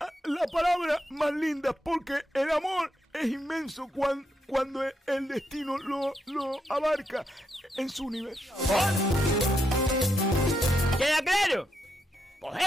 la- la palabra más linda, porque el amor es inmenso cuan- cuando el destino lo, lo abarca en su universo. ¿Queda claro? Pues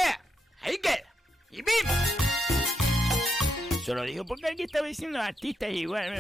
ahí queda. Y viva. Yo lo digo porque aquí estaba diciendo artistas igual.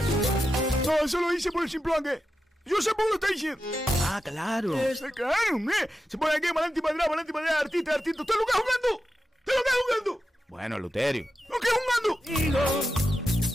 No, eso lo dice por el simple que yo sé por lo está diciendo. Ah, claro. Eh, claro, hombre. Se pone aquí para adelante y para atrás, para adelante y para atrás, artista, artista. ¿Usted lo que jugando? ¿Usted lo que jugando? Bueno, Luterio. ¿Lo que jugando?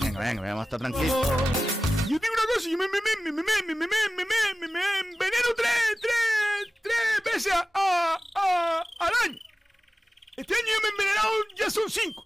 Venga, venga, vamos a estar tranquilos. Yo tengo una cosa, yo me, me, me, me, me, me, me, me, me, me, me, me enveneno tres, tres, tres veces a, a, al año. Este año yo me he envenenado, ya son cinco.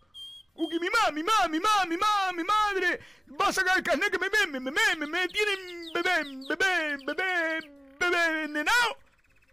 Porque mi mamá, mi mamá, mi mamá, mi mamá, mi madre va a sacar el carnet que me, me, me, me, me, me, me tienen bebé, bebé, bebé, bebé envenenado.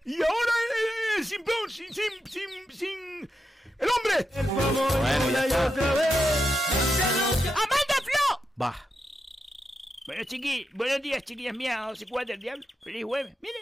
Y ahora eh, sin, sin, sin, sin, el hombre. Bueno, ya está. ¡Amanda Flo! Va. Bueno, chiqui, buenos días, chiquillas mías, José Cuadra del Diablo. Feliz jueves. Mire,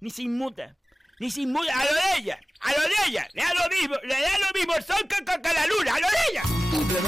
ni se inmuta. Ni se inmuta. A lo de ella, a lo de ella. Le da lo mismo, le da lo mismo el sol que, que- que la luna. A lo de ella.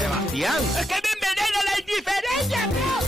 Sebastián. Es que me envenena la indiferencia, bro.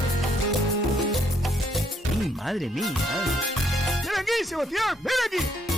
Mi madre mía. Ven aquí, Sebastián, ven aquí.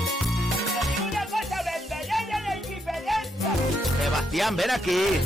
Sebastián, ven aquí.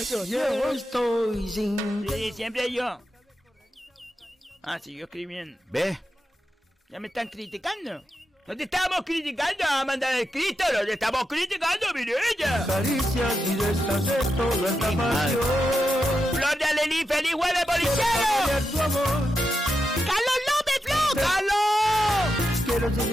Estoy sin Sí, siempre yo. Ah, siguió escribiendo. Ve. Ya me están criticando. No te estamos criticando, Amanda del Cristo, no te estamos criticando, mire ella. caricias y deshacer toda esta pasión. Flor de Alelí, feliz jueves, policero. ¡Carlos López, Flor! ¡Carlos!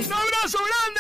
Un abrazo grande,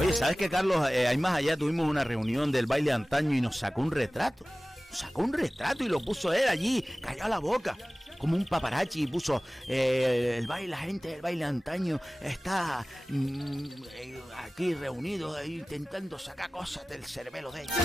Oye, ¿sabes qué, Carlos? Eh, ahí más allá tuvimos una reunión del baile de antaño y nos sacó un retrato. Nos sacó un retrato y lo puso él allí, callado la boca. Como un paparazzi y puso eh, el baile, la gente del baile de antaño está mm, eh, aquí reunidos ahí intentando sacar cosas del cerebelo de ellos.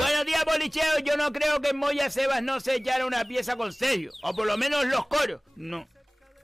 Buenos días, bolicheo. Yo no creo que Moya Sebas no se echara una pieza con sello. O por lo menos los coros. No,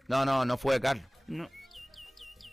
No, no, no fue, Carlos. no.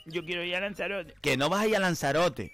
Yo quiero ir a Lanzarote. Que no vas a ir a Lanzarote.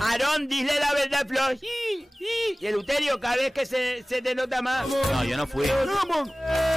Aarón, dile la verdad, Flor. Sí, sí. Y el uterio, cada vez que se, se te nota más. No, yo no fui. No,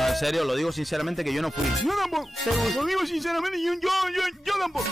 en serio, lo digo sinceramente que yo no fui. yo tampoco. Lo digo sinceramente, yo, yo, yo, yo tampoco.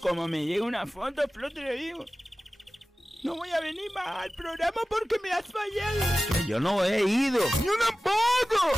Como me llega una foto, Flor, te lo digo. No voy a venir más al programa porque me has fallado. Yo no he ido. Yo tampoco.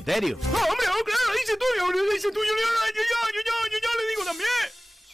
Eleuterio. No, hombre, no, claro, le hice tuyo, le hice tuyo, yo, yo, yo, yo, yo, yo le digo también.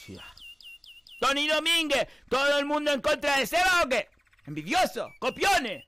Sí. Tony Domínguez, todo el mundo en contra de Seba o qué? Envidioso, copiones.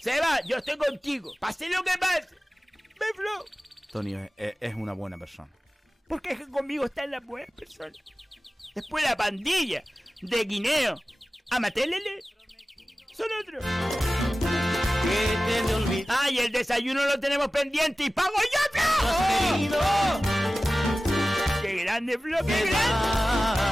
Seba, yo estoy contigo, pase lo que pase. Me flow. Tony es, es, una buena persona. Porque es que conmigo están las buenas personas. Después la pandilla de Guineo, Amatélele, son otros. Ah, y el desayuno lo tenemos pendiente y pago yo, Flo. ¡Qué grande, Flo! ¡Qué grande!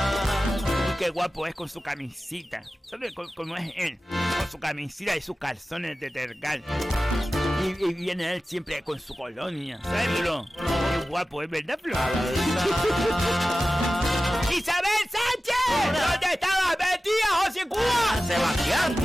Y qué guapo es con su camisita. ¿Sabes cómo- cómo es él? Con su camisita y sus calzones de tergal. Y, y viene él siempre con su colonia. ¿Sabes, Flo? Qué guapo es, ¿verdad, Flo? ¡Isabel Sánchez! ¿Dónde estabas metida, José Cuba? Sebastián.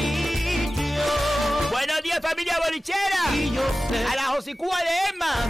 Familia bolichera. A la José Cuba de Emma.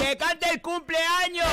Que cante el cumpleaños.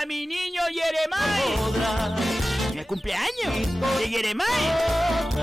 A mi niño Yeremay. ¿El cumpleaños? ¿De Yeremay?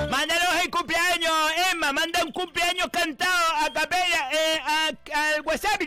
Mándanos el cumpleaños, Emma. Manda un cumpleaños cantado a capella eh, a- al WhatsApp.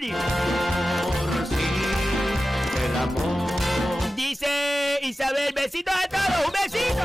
Dice Isabel, besitos a todos, un besito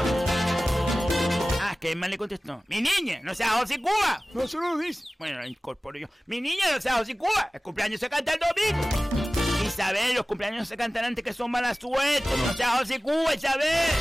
que Emma le contestó, mi niña, no seas José Cuba. No, se lo dice. Bueno, incorporo yo. Mi niña, no seas José Cuba. El cumpleaños se canta el domingo. Isabel, los cumpleaños se cantan antes que son malas suerte. No seas José Cuba, Isabel.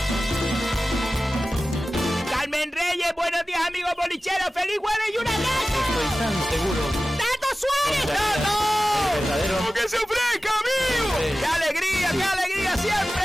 Carmen Reyes, buenos días, amigos bolicheros. Feliz jueves y una noche. Estoy tan seguro. ¡Tato Suárez! ¡Tato! ¡Que se ofrezca, amigo! ¡Qué alegría, qué alegría siempre!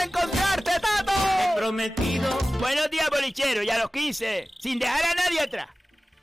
Tato! Prometido. Buenos días, bolichero, ya los 15, sin dejar a nadie atrás.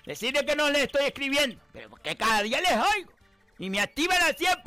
Decirle que no les estoy escribiendo, pero que cada día les oigo. Y me activan al 100%.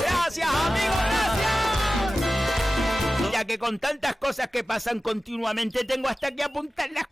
Gracias, amigo, gracias. Ya que con tantas cosas que pasan continuamente, tengo hasta que apuntarlas.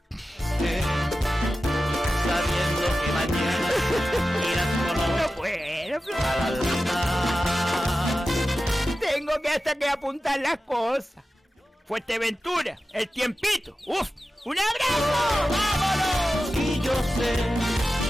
Sabiendo que mañana irás con No puedo, Flor. Tengo que hasta que apuntar las cosas. Fuerteventura, el tiempito. ¡Uf! ¡Un abrazo! ¡Vámonos! Y yo sé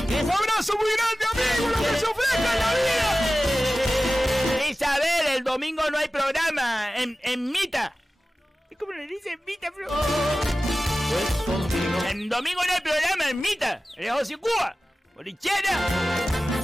que Un abrazo muy grande, amigo, lo que se ofrezca en la vida. Isabel, el domingo no hay programa en, en Mita. ¿Cómo le dicen Mita, Flor? pues contigo El domingo no hay programa en Mita. En José Cuba. Bolichera.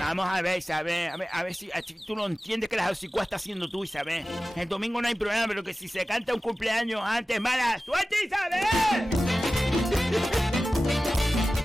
Vamos a ver, Isabel. A ver, a ver si, tú no entiendes que la Josicua está haciendo tú, Isabel. El domingo no hay programa, pero que si se canta un cumpleaños antes, mala suerte, Isabel.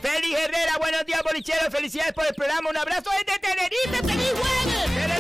Félix Herrera, buenos días, bolicheros. Felicidades por el programa. Un abrazo desde Tenerife. ¡Feliz jueves!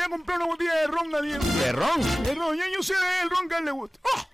Voy a comprar una botella de ron a Diego. ¿De ron? De ron, ya yo sé el ron que a él le gusta. ¡Oh!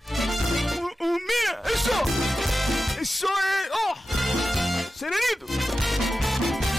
Uh, uh, ¡Mira, eso! ¡Eso es... ¡Oh! ¡Serenito!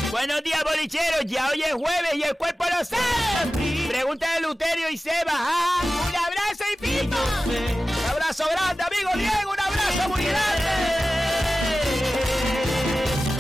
Buenos días, bolicheros. Ya hoy es jueves y el cuerpo lo sabe. Pregunta de Luterio y Seba. ¡Ah! ¡Un abrazo y pico! Un abrazo grande, amigo Diego. Un abrazo muy grande.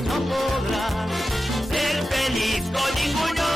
no podrás Ser feliz con ninguna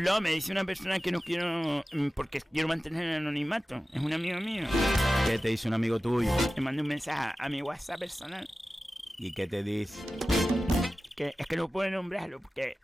Flo, me dice una persona que no quiero. mm, porque quiero mantener el anonimato. Es un amigo mío. ¿Qué te dice un amigo tuyo? Le mandé un mensaje a mi WhatsApp personal. ¿Y qué te dice? Que es que no puedo nombrarlo porque.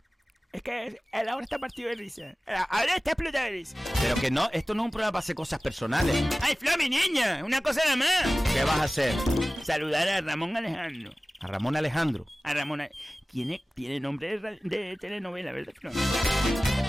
Es que él ahora está partido de risa. Ahora está explotado de risa. Pero que no, esto no es un programa para hacer cosas personales. ¡Ay, Flo, mi niña! Una cosa nada más. ¿Qué vas a hacer? Saludar a Ramón Alejandro. A Ramón Alejandro. A Ramón tiene, tiene nombre de, de telenovela, ¿verdad, Flo?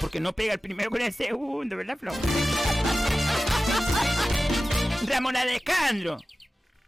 Porque no pega el primero con el segundo, ¿verdad, Flo? Ramón Alejandro.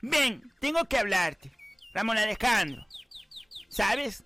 Ven, tengo que hablarte. Ramón Alejandro. ¿Sabes?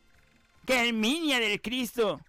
Que Herminia del Cristo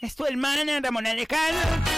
es tu hermana, Ramón Alejandro.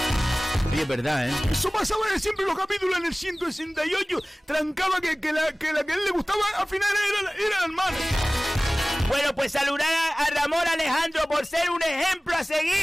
Sí, es verdad, ¿eh? Eso pasaba siempre en los capítulos en el 168. Trancaba que, que, la, que la que a él le gustaba al final era, la- era la hermana. Bueno, pues saludar a, a Ramón Alejandro por ser un ejemplo a seguir,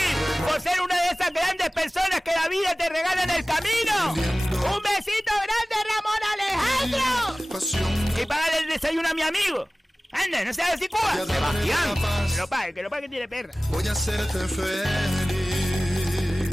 por ser una de esas grandes personas que la vida te regala en el camino. Un besito grande, Ramón Alejandro. Y pagar el desayuno a mi amigo. Anda, no seas así, Cuba. Sebastián. Que lo pague, que lo pague que tiene perra. Voy a hacerte feliz.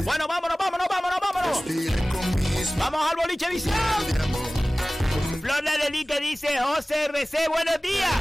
Bueno, vámonos, vámonos, vámonos, vámonos. Vamos al boliche visión. de. Flor Laleli que dice, José RC, buenos días.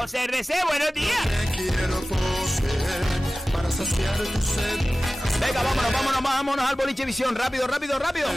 José RC, buenos días. Venga, vámonos, vámonos, vámonos al boliche visión. Rápido, rápido, rápido.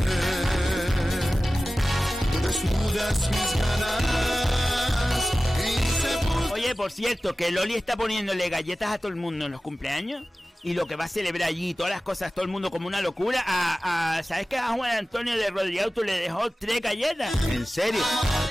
Oye, por cierto, que Loli está poniéndole galletas a todo el mundo en los cumpleaños. Y lo que va a celebrar allí, todas las cosas, todo el mundo como una locura. A, a- ¿Sabes que a Juan Antonio de Rodríguez tú le dejó tres galletas? ¿En serio?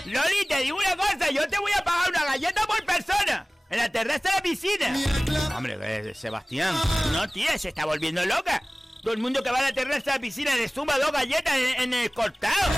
Loli, te digo una cosa, yo te voy a pagar una galleta por persona. En la terraza de la piscina. Hombre, eh, Sebastián. No, tía, se está volviendo loca. Todo el mundo que va a la terraza de la piscina le suma dos galletas en, en el cortado.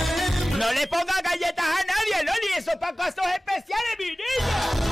No le pongas galletas a nadie, Loli, eso es para casos especiales, mi niño.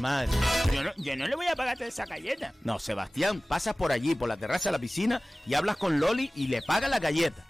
Madre. Yo no, yo no le voy a pagar toda esa galleta. No, Sebastián, pasas por allí, por la terraza de la piscina, y hablas con Loli y le pagas la galleta.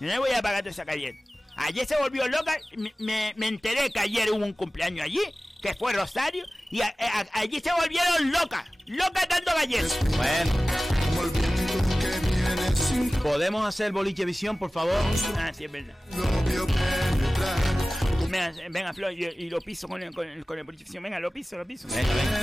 Yo no le voy a pagar toda esa galleta. Ayer se volvió loca, me, me- me enteré que ayer hubo un cumpleaños allí, que fue Rosario, y a- a- allí se volvieron locas, locas dando galletas. Bueno, ¿podemos hacer boliche visión, por favor? Ah, sí, es verdad. Venga, venga Flor, y, y lo piso con el, con el, con el polichificio. Venga, lo piso, lo piso. Venga, venga.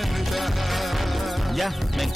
Ya, venga.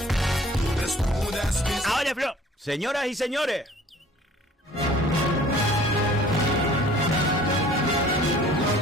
Ahora, Flor. Señoras y señores.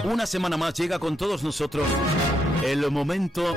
Una semana más llega con todos nosotros el momento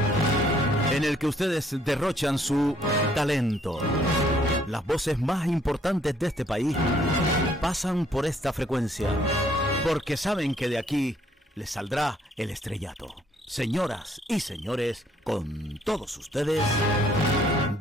en el que ustedes derrochan su talento. Las voces más importantes de este país pasan por esta frecuencia porque saben que de aquí les saldrá el estrellato. Señoras y señores, con todos ustedes,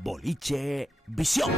Boliche Visión.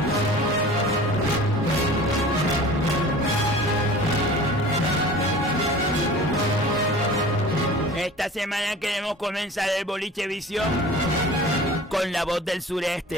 Esta semana queremos comenzar el boliche visión con la voz del sureste.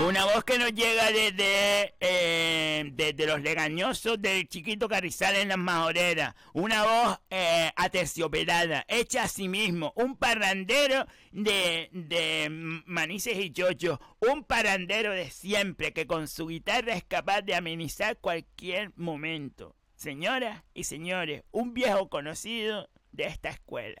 Una voz que nos llega desde, eh, desde los legañosos del chiquito Carrizal en las majoreras. Una voz eh, aterciopelada, hecha a sí mismo. Un parrandero de, de manices y chochos. Un parrandero de siempre que con su guitarra es capaz de amenizar cualquier momento. Señoras y señores, un viejo conocido de esta escuela.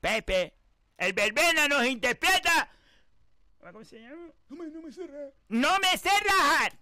Pepe, el verbena nos interpreta. ¿Cómo se llama? No me, no me sé rajar. ¡No me sé rajar!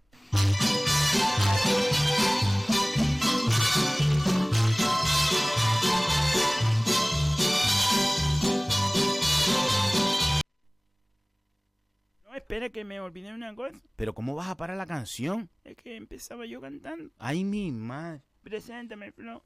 No, espera que me olvidé una cosa. Pero ¿cómo vas a parar la canción? Es que empezaba yo cantando. Ay, mi madre. Preséntame, Flo.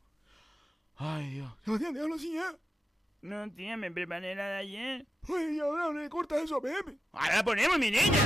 Ay, Dios. Sebastián, déjalo así ya. No, tía, me preparé la de ayer. Oye, y ahora le cortas eso a Pepe. Ahora la ponemos, mi niña.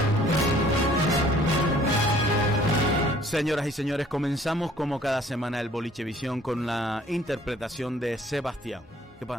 Señoras y señores, comenzamos como cada semana el Boliche Visión con la interpretación de Sebastián.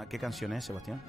¿Qué, canción es, Sebastián?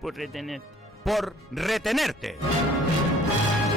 Por retener. Por retenerte. Ah,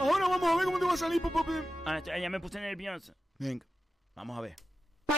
Ahora vamos a ver cómo te va a salir, papá. Ah, ya ya me puse nervioso. Venga, vamos a ver. ¡Oh!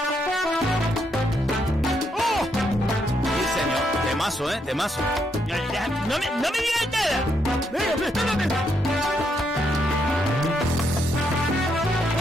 Sí, señor. Temazo, ¿eh? Temazo. Deja- No me, no me digas nada. Venga,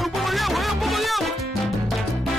un poco de agua, un poco de agua.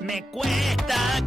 Me cuesta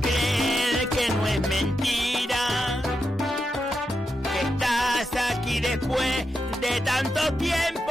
tiempo.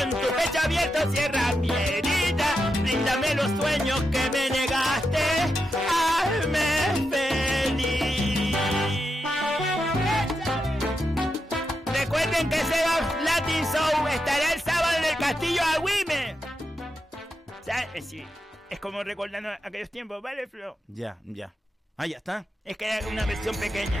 ¿Sabes? Eh, Sí, es como recordando aquellos tiempos, ¿vale, Flo? Ya, ya. Ah, ya está. Es que era una versión pequeña.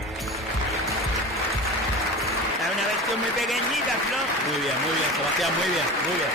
Era una versión muy pequeñita, Flo. Muy bien, muy bien, Sebastián, muy bien, muy bien.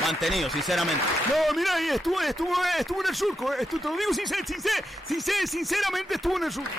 Mantenido, sinceramente. No, mira, ahí estuvo, estuvo, estuvo en el surco. eh. Estu- te lo digo sincer, sincer, sincer- sinceramente estuvo en el surco.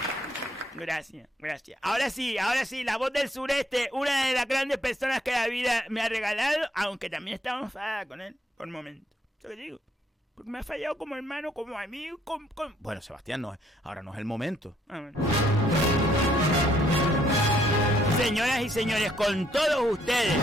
Gracias, gracias. Ahora sí, ahora sí, la voz del sureste, una de las grandes personas que la vida me ha regalado, aunque también estaba enfadada con él por momentos. ¿Eso que digo? Porque me ha fallado como hermano, como amigo, como... como- Bueno, Sebastián, no, ahora no es el momento. Ah, bueno. Señoras y señores, con todos ustedes,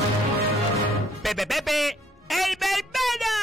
Pepe Pepe, el Verbena.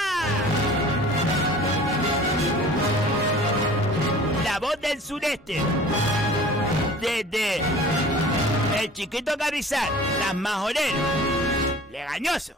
La voz del sureste, desde el chiquito Carrizal, las majoreras, legañoso.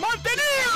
¡Mantenido!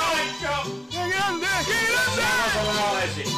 ¡Qué grande! ¡Qué grande! No, no, decir.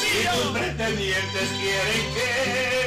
Si tus pretendientes quieren que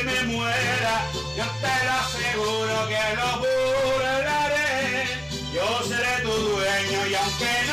me muera, yo te lo aseguro que lo burlaré. Yo seré tu dueño y aunque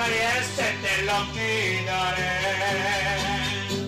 se atraviese te lo quitaré.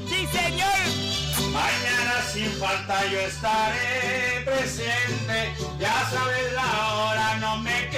¡Sí, señor! Mañana sin falta yo estaré presente. Ya sabes la hora, no me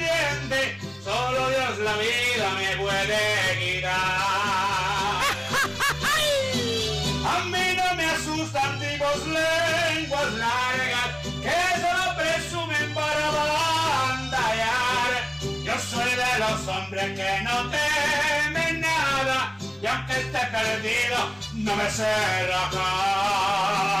hombres que no temen nada y aunque esté perdido no me sé rajar.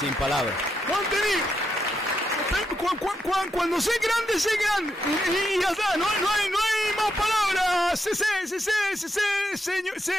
Sin palabras. ¡Mantenido! Cu- cu- cu- cuando sé grande, sé grande. Y ya está, no, no hay, no palabras. Se, se, se, se, se, se, señor, se,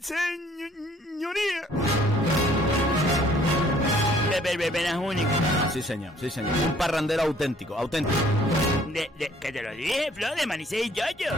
señoría. Verbenas único. Sí, señor, sí, señor. Un parrandero auténtico, auténtico. De, de, que te lo dije, Flor, de Manicé y Yoyo.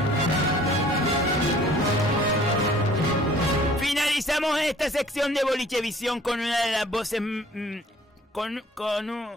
Finalizamos esta sección de Bolichevisión con una de las voces. mm, mm, con, con, un,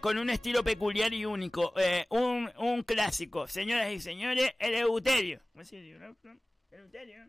con un estilo peculiar y único. eh, un, un clásico. Señoras y señores, el Euterio. ¿Cómo se dice, no, Flor? Eleuterio.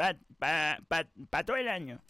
Va pa, pa, pa todo el año.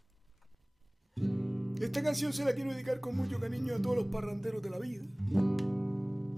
Esta canción se la quiero dedicar con mucho cariño a todos los parranderos de la vida.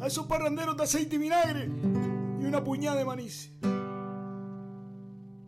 A esos parranderos de aceite y vinagre y una puñada de maní.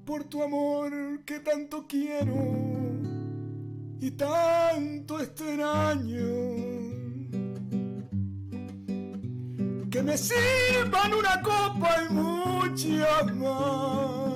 Por tu amor que tanto quiero y tanto extraño. Que me sirvan una copa y muchas más.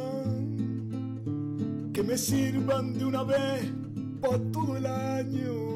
Que me sirvan de una vez para todo el año.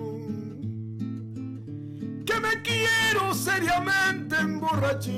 Que me quiero seriamente emborrachar.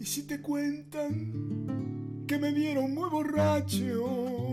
Y si te cuentan que me vieron muy borracho,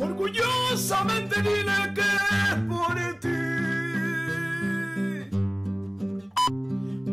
orgullosamente dile que es por ti.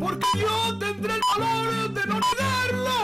Porque yo tendré el valor de no negarlo.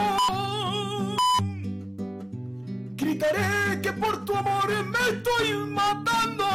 Gritaré que por tu amor me estoy matando.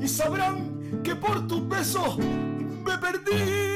Y sabrán que por tus besos me perdí.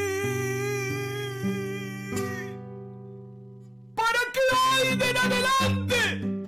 Para que hoy de en adelante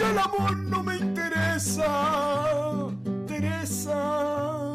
ya el amor no me interesa. Teresa,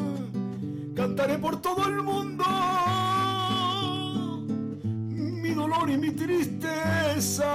cantaré por todo el mundo mi dolor y mi tristeza.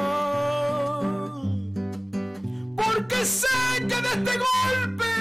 Porque sé que de este golpe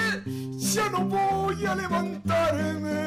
ya no voy a levantarme.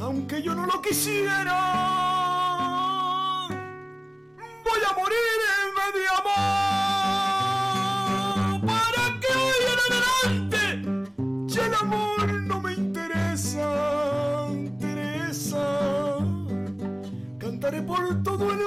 Aunque yo no lo quisiera, voy a morir de amor.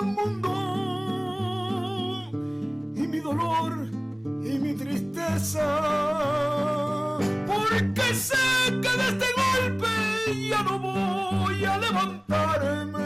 Mundo y mi dolor y mi tristeza, porque sé que de este golpe ya no voy a levantarme.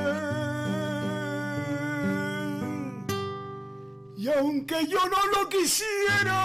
Y aunque yo no lo quisiera,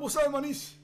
De manís.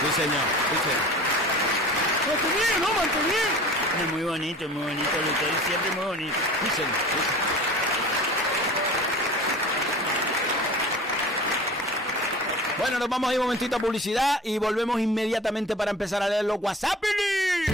Sí, señor. Sí, señor. ¿no? Mantenido. Es muy bonito, muy bonito, Lutero, siempre muy bonito. Sí, señor. Sí, señor. Bueno, nos vamos a ir un momentito a publicidad y volvemos inmediatamente para empezar a leer los WhatsApp.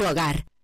tu hogar.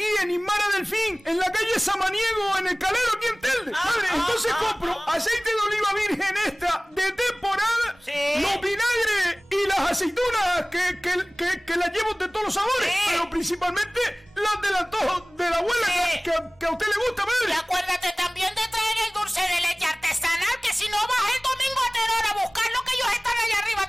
Aquí en Inmara Delfín, en la calle Samaniego, en el Calero, aquí en Telde. Madre, entonces compro aceite de oliva virgen extra de temporada, los vinagres y las aceitunas que, que, que, que las llevo de todos los sabores, pero principalmente las del antojo de la abuela que, que, que a usted le gusta, madre. Y acuérdate también de traer el dulce de leche artesanal, que si no vas el domingo a Teror a buscarlo, que ellos están allá arriba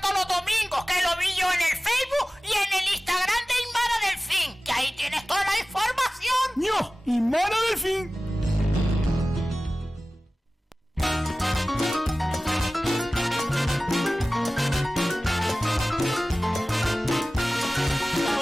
todos los domingos, que lo vi yo en el Facebook y en el Instagram ahí tienes toda la información. ¡Ño! Inmara Delfín.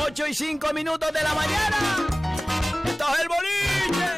Ocho y 5 minutos de la mañana. Esto es el boliche.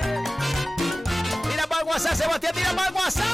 Tira para el WhatsApp, Sebastián, tira para el WhatsApp.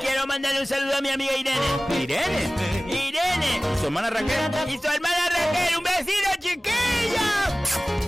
Quiero mandarle un saludo a mi amiga Irene. Irene. Irene. Su hermana Raquel. Y su hermana Raquel. Un besito.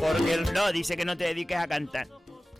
Porque no, dice que no te dediques a cantar.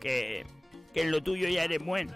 Que, que en lo tuyo ya eres bueno.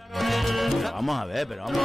Vamos a ver, pero vamos.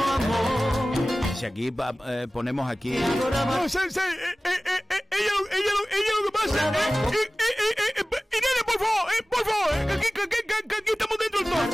Si aquí pa- eh, ponemos aquí. No, sé, sé, eh, eh, eh, eh, ella, ella, ella lo que pasa. eh, eh, eh, eh, eh, eh, Irene, por favor, eh, por favor, eh, aquí, que aquí estamos dentro del todo.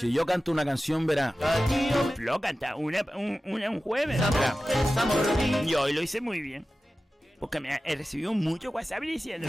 Si yo canto una canción, verá. Lo canta una, un, una- un jueves. Y hoy lo hice muy bien. Porque me ha- he recibido mucho WhatsApp diciendo.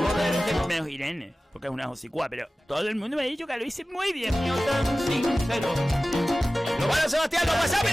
Menos Irene, porque es una hocicua, pero todo el mundo me ha dicho que lo hice muy bien. Bueno, Sebastián, los WhatsApp.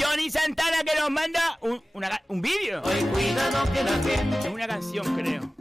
Johnny Santana que nos manda un, una un vídeo. Es una canción, creo.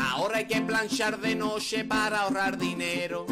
Ahora hay que planchar de noche para ahorrar dinero.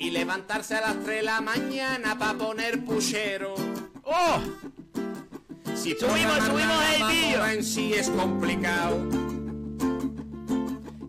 Y levantarse a las 3 de la mañana para poner puchero. ¡Oh! Si Subimos, subimos el vídeo. en sí es complicado.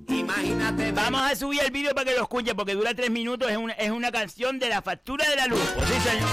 Imagínate. Vamos a subir el vídeo para que lo escuchen porque dura tres minutos. Es una, es una canción de la factura de la luz. Pues sí, señor.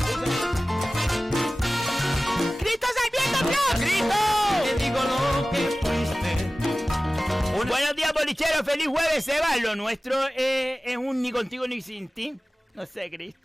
¡Cristo Sarmiento Plus! ¡Cristo! Bolichero. Feliz jueves, Seba. Lo nuestro eh, es un ni contigo ni sin ti. No sé, Cristo.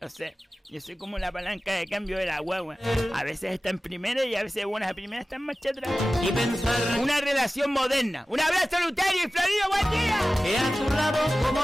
No sé. Yo soy como la palanca de cambio de la guagua. A veces está en primera y a veces buenas a primera está en marcha atrás. Y pensar Una relación moderna. Un abrazo, Luterio y Florido. ¡Buen día! que a tu lado como.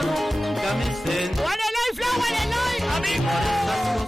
¡Amigo!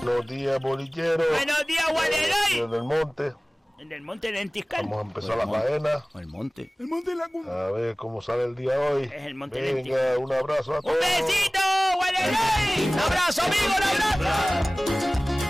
Buenos días, bolichero. Buenos días, Juan Eloy. Desde el monte. En el monte de Lentiscal. Vamos a empezar la faena. El monte. El monte de la cuna. A ver cómo sale el día hoy. Es el monte Venga, un abrazo a ¡Un todos. besito, Juan Eloy! ¡Un abrazo, amigo! ¡Un abrazo!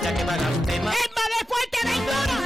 Ya que pagaste más. ¡Es más de fuerte, Ventura!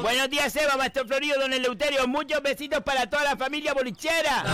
Buenos días, Eva, Maestro Florido, Don Eleuterio. Muchos besitos para toda la familia bolichera.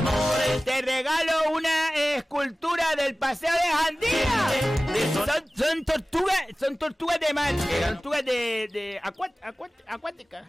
Te regalo una escultura del paseo de Jandía. Son, son tortugas, son tortugas de mar, eh, tortugas de, de acuá- acuá- acuáticas.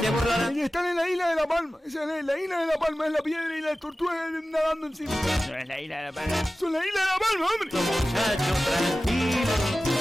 se burlarán. Están en la isla de La Palma. Esa es la isla de La Palma, es la piedra y las tortugas nadando encima. No es la isla de la Palma. Son la isla de La Palma, hombre. Muchacho, tranquilo. Un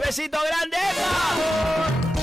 besito grande.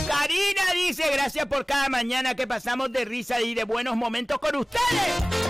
Karina dice, gracias por cada mañana que pasamos de risa y de buenos momentos con ustedes.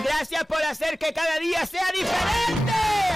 Gracias por hacer que cada día sea diferente.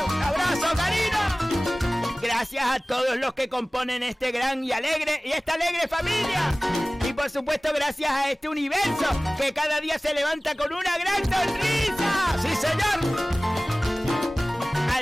Un abrazo, Karina. Gracias a todos los que componen este gran y alegre y esta alegre familia. Y por supuesto gracias a este universo que cada día se levanta con una gran sonrisa. Sí, señor.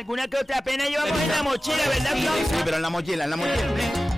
Alguna que otra pena llevamos en la mochila, ¿verdad, Flo? Sí, pero en la mochila, en la mochila.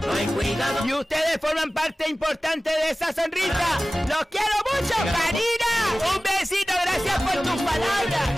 No hay cuidado. Y ustedes forman parte importante de esa sonrisa. ¡Los quiero mucho, Karina! Un besito, gracias por tus palabras.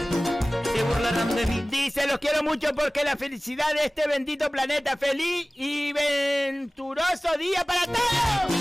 Se burlarán de mí. Dice, los quiero mucho porque la felicidad de este bendito planeta. Feliz y venturoso día para todos.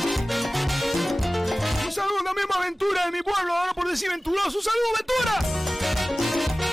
Un saludo a la misma aventura de mi pueblo, ahora por decir venturoso. ¡Un saludo, Ventura!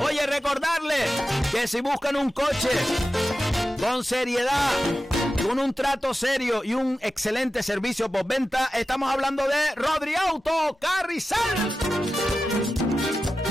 Oye, recordarle que si buscan un coche con seriedad, con un trato serio y un excelente servicio por venta, estamos hablando de Rodri Auto Carrizal.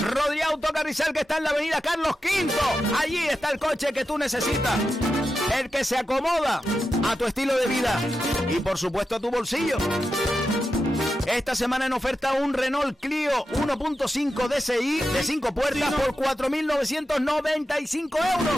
Rodri Auto Carrizal que está en la avenida Carlos V. Allí está el coche que tú necesitas. El que se acomoda a tu estilo de vida y por supuesto a tu bolsillo. Esta semana en oferta un Renault Clio 1.5 DCI de 5 puertas por 4.995 euros.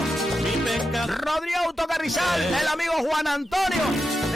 Rodri Auto Carrizal, el amigo Juan Antonio,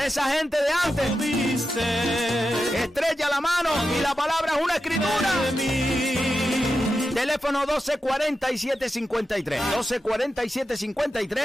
esa gente de antes. Estrecha la mano y la palabra es una escritura. Teléfono 124753. 124753.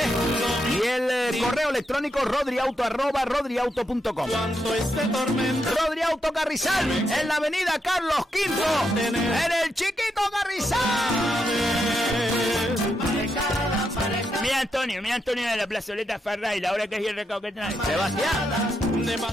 Y el eh, correo electrónico rodriauto arroba rodriauto.com. Rodri Auto Carrizal en la avenida Carlos V. En el chiquito Carrizal. Mira Antonio, mira Antonio de la plazoleta Farray, la hora que es el recado que trae. Sebastián.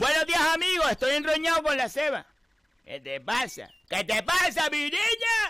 Buenos días amigos, estoy enroñado con la ceba. ¿Qué te pasa? ¿Qué te pasa, mi?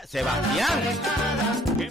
Sebastián.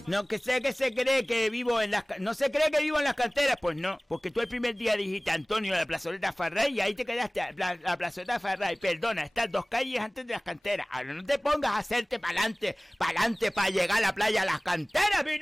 No, que sé que se cree que vivo en las... No se cree que vivo en las canteras, pues no. Porque tú el primer día dijiste Antonio de la plazoleta Farray y ahí te quedaste. La, la plazoleta Farray, perdona, estás dos calles antes de las canteras. Ahora no te pongas a hacerte pa'lante, pa'lante para llegar a la playa a las canteras, mi.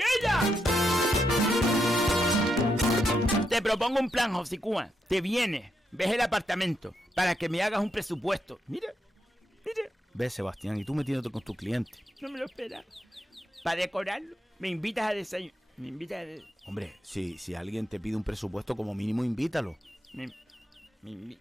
Te propongo un plan, Josicúa. Te vienes, ves el apartamento para que me hagas un presupuesto. Mira, mira. Ve, Sebastián, y tú metiéndote con tu cliente. No me lo esperaba. Para decorarlo, me invitas a desayunar. Me invitas a... de- Hombre, si, si alguien te pide un presupuesto, como mínimo invítalo. Me, me invi-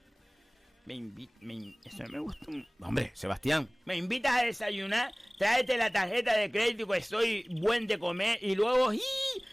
Me invita... Eso no me gusta. Hombre, Sebastián. Me invitas a desayunar, tráete la tarjeta de crédito que soy buen de comer y luego ¡ii!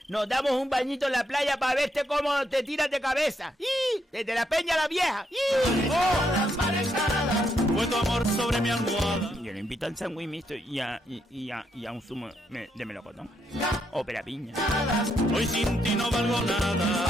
nos damos un bañito en la playa para verte cómo te tiras de cabeza. ¡ii! Desde la peña a la vieja. ¡ii! ¡Oh! Fue tu amor sobre mi almohada. Yo le invito al sándwich mixto y a, y, y a, y a un zumo me- de melocotón. Ópera piña. Hoy sin ti no valgo nada.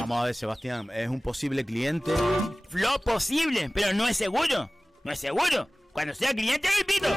Vamos a ver, Sebastián. Es un posible cliente. Lo posible, pero no es seguro. No es seguro. Cuando sea cliente lo invito.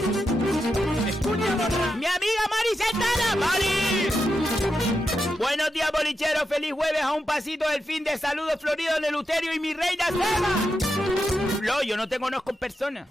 Mi amiga Mari Santana. ¡Mari! Buenos días, bolicheros. Feliz jueves a un pasito del fin de saludos florido en el Uterio y mi reina Seba. Flo, yo no te conozco en persona.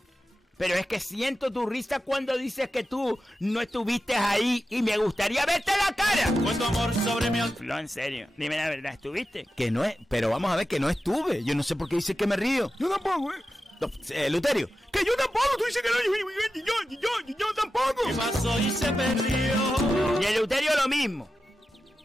Pero es que siento tu risa cuando dices que tú no estuviste ahí y me gustaría verte la cara. Fue tu amor sobre mi. Flo, en serio. Dime la verdad, ¿estuviste? Que no es. Pero vamos a ver que no estuve. Yo no sé por qué dice que me río. Yo tampoco, ¿eh? No, eh, Luterio. Que yo tampoco, tú dices que no, yo, yo, yo, yo, yo, tampoco. ¿Qué pasó y se perdió? Y el Euterio lo mismo.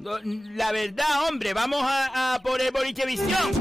La verdad, hombre, vamos a, a por el Bolichevisión.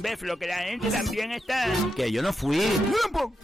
Ves, lo que la gente también está. Que yo no fui. ¡Amanda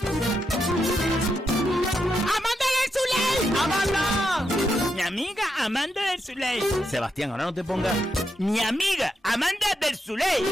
del Zuley! ¡Amanda! Mi amiga Amanda del Zuley. Sebastián, ahora no te pongas. Mi amiga Amanda del Zuley.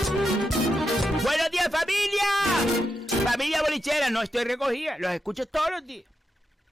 Buenos días, familia. Familia bolichera, no estoy recogida. Los escucho todos los días.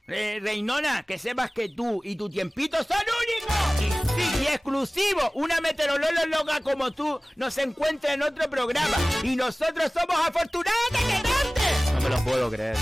Eh, Reinona, que sepas que tú y tu tiempito son únicos exclusivos. Una meteoróloga como tú no se encuentra en otro programa. Y nosotros somos afortunados de quererte. No me lo puedo creer.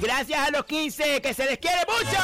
Gracias a los 15, que se les quiere mucho.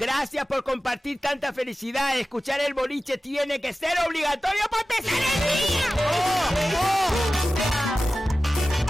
Gracias por compartir tanta felicidad. Escuchar el boliche tiene que ser obligatorio para empezar el día.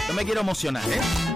No me quiero emocionar, ¿eh?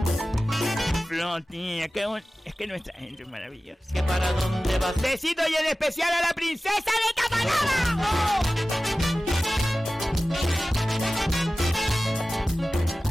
Es que nuestra gente es maravillosa. ¿Que para dónde vas? Besito y en especial a la princesa de Tapanaba.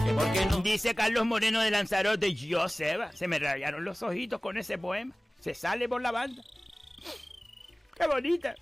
¿Que por qué no? Dice Carlos Moreno de Lanzarote, yo, Seba, se me rayaron los ojitos con ese poema. Se sale por la banda. Qué bonita,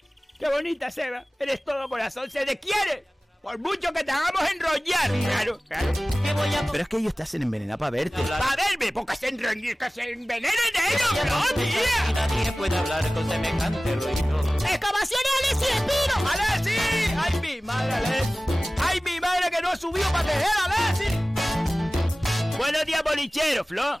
qué bonita, Seba. Eres todo corazón, se te quiere. Por mucho que te hagamos enrollar. Claro, claro. ¿Qué voy a Pero es que ellos te hacen envenenar para verte. Para verme, porque se enrollan, que se envenenen ellos, Y no, tía. nadie puede hablar con semejante ruido. ¡Excavaciones Alessi Espino! ¡Alessi! ¡Ay, mi madre, Alessi! ¡Ay, mi madre que no ha subido para tejer, Alessi! Buenos días, bolichero, Flo.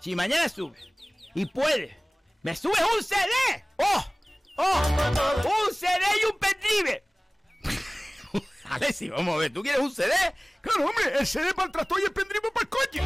Si mañana subes y puedes, ¿me subes un CD? ¡Oh! ¡Oh! ¡Un CD y un pendrive! Alessi, vamos a ver, ¿tú quieres un CD? Claro, hombre, el CD para el tractor y el pendrive para el coche.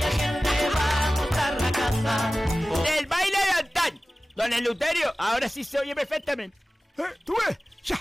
Del baile de antaño. Don Eleuterio, ahora sí se oye perfectamente. ¿Eh? ¿Tú ves? Ya.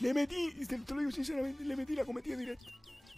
Le metí, y te, te lo digo sinceramente, le metí la cometida directa.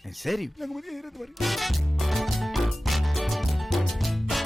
¿En serio? La cometida directa, María.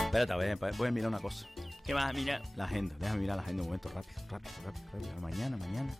Espérate, a ver, voy a mirar una cosa. ¿Qué más, mira? La agenda, déjame mirar la agenda un momento, rápido, rápido, rápido, rápido. Mañana, mañana,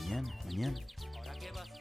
mañana, mañana.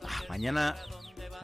Ah, mañana,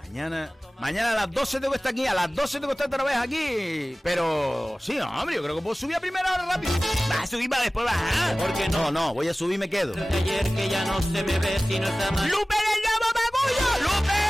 mañana, mañana a las 12 tengo que estar aquí, a las 12 tengo que estar otra vez aquí. Pero, sí, hombre, yo creo que puedo subir a primera hora rápido. Vas a subir para después bajar. ¿Por qué No, no, voy a subir y me quedo. Ayer que ya no se me ve. ¡Lupe del Llamo Magullo! ¡Lupe!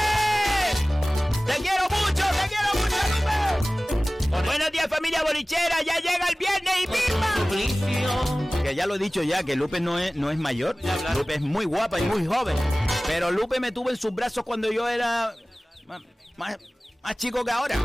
¡Te quiero mucho! ¡Te quiero mucho, Lupe! Buenos días, familia bolichera. Ya llega el viernes y ¡pimba! Suplicio. Que ya lo he dicho ya, que Lupe no es, no es mayor. Lupe es muy guapa y muy joven. Pero Lupe me tuvo en sus brazos cuando yo era más, más, chico que ahora.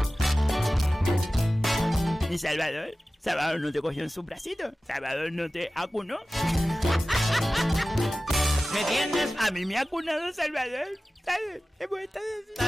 ¿Y Salvador? ¿Salvador no te cogió en su bracito? ¿Salvador no te acunó? ¿Me tienes? A mí me ha acunado Salvador.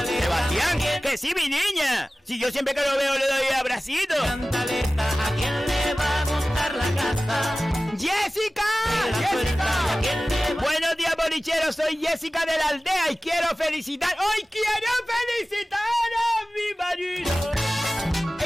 Sebastián, que sí, mi niña. Si yo siempre que lo veo le doy abracito. Cantaleta, ¿a quién le va a gustar la casa? ¡Jessica! La suelta, ¿y a quién le va? Buenos días, bolicheros. Soy Jessica de la aldea y quiero felicitar. ¡Hoy quiero felicitar a mi marido!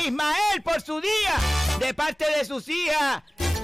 Ismael por su día, de parte de sus hijas,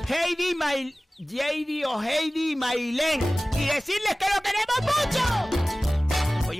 Heidi, Mail, JD o Heidi y Mailén. Y decirles que lo queremos mucho.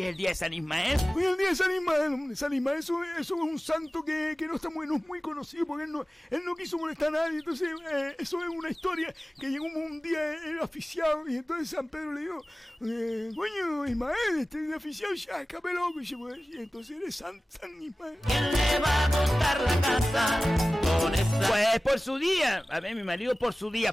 Es el día de San Ismael? Hoy es el día de San Ismael. San Ismael eso, eso es un santo que, que no está muy, no es muy conocido porque él no, él no quiso molestar a nadie. Entonces, eh, eso es una historia que llegó un día el aficiado y entonces San Pedro le dijo, eh, coño, Ismael, este aficiado ya escape loco. Y, se fue. Y entonces eres San, San Ismael. le va a montar la casa con. Pues por su día. A ver, mi marido por su día.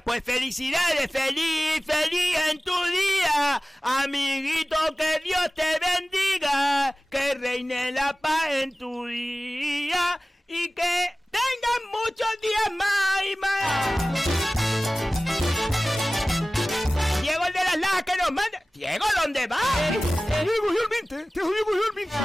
Pues felicidades, feliz, feliz en tu día. Amiguito, que Dios te bendiga. Que reine la paz en tu día. Y que tengan muchos días más y más. Diego el de las lajas que nos manda. Diego, ¿dónde va? Diego cogió el 20, te 20.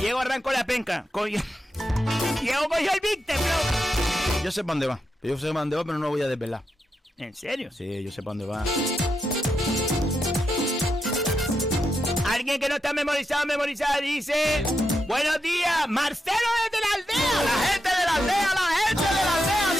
Diego arrancó la penca. Diego cogió el 20, bro. Yo sé para dónde va. Yo sé para dónde va, pero no lo voy a desvelar. ¿En serio? Sí, yo sé para dónde va. Alguien que no está memorizado, memorizada, dice... Buenos días, Marcelo desde la aldea. La gente de la aldea, la gente de la aldea,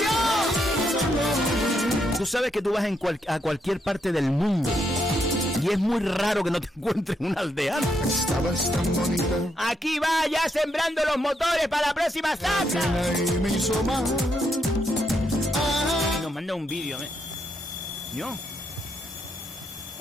Dios. Tú sabes que tú vas en cual- a cualquier parte del mundo y es muy raro que no te encuentres un aldeano. Estabas tan bonita, Aquí va ya sembrando los motores para la próxima. Y nos manda un vídeo, ¿eh? ¿No?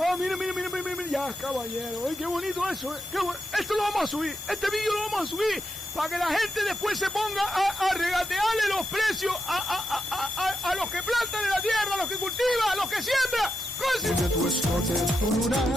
Ah, mira, mira, mira, mira, mira, ya, caballero. Ay, qué bonito eso, eh. Qué bu- Esto lo vamos a subir. Este vídeo lo vamos a subir para que la gente después se ponga a, a regatearle los precios a, a, a, a, a- a los que plantan en la tierra, a los que cultivan, a los que siembran. Cosas. De tu escote lunar.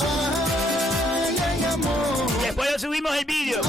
Ay, ay, amor. Después lo subimos el vídeo.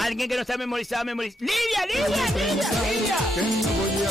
Alguien que no está memorizado, memoriza. ¡Lidia, Lidia, Lidia, Lidia! ¡Lidia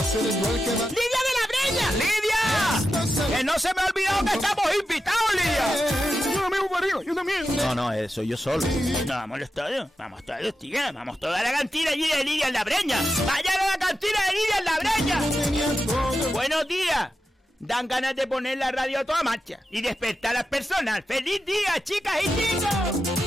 de la Breña! ¡Lidia! Que no se me ha olvidado que estamos invitados, Lidia. Yo también arriba, yo también. No, no, eh, soy yo solo. No, vámonos todos, vamos todos, tía, vamos toda la cantina allí de Lidia en la Breña. Vayan a la cantina de Lidia en la Breña. Buenos días. Dan ganas de poner la radio a toda marcha y despertar a las personas. ¡Feliz día, chicas y chicos!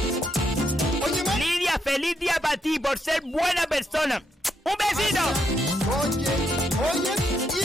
Lidia, feliz día para ti por ser buena persona. ¡Un besito! Oye, oye,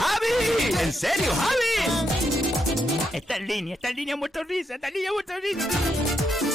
¡Javi! ¿En serio, Javi? Está en línea, está en línea muerto risa, está en línea muerto risa.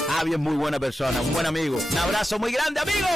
Javi es muy buena persona, un buen amigo. Un abrazo muy grande, amigo.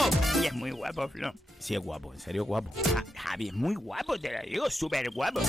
Y es muy guapo, Flo. Sí, es guapo, en serio guapo. Ja- Javi es muy guapo, te lo digo, súper guapo.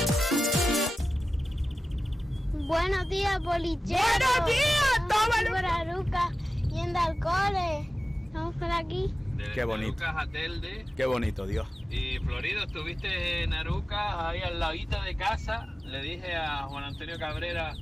Buenos días, bolichero. ¡Buenos días! ¡Tómalo! Por Aruca, yendo al cole. Estamos por aquí. Qué bonito. Arucas a Telde. Qué bonito, Dios. Y Florido, estuviste en Aruca, ahí al ladito de casa. Le dije a Juan Antonio Cabrera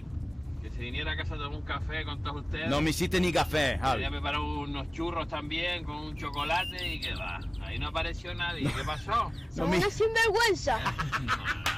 que se viniera a casa a tomar un café con todos ustedes. No me hiciste ni café, Javi. Ya preparó unos churros también con un chocolate y que va. Ahí no apareció nadie. ¿Qué pasó? Son una sinvergüenza.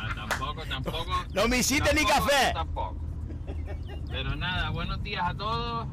Ah, tampoco, tampoco. No me hiciste ni Tampoco, café. Tampoco. Pero nada, buenos días a todos.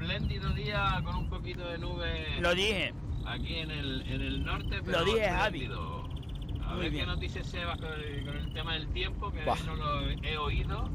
Espléndido día con un poquito de nube. Lo dije. Aquí en el, en el norte, pero Lo dije, Javi. espléndido. A Muy ver bien. qué nos dice Sebas con el, con el tema del tiempo, que Buah. no lo he oído.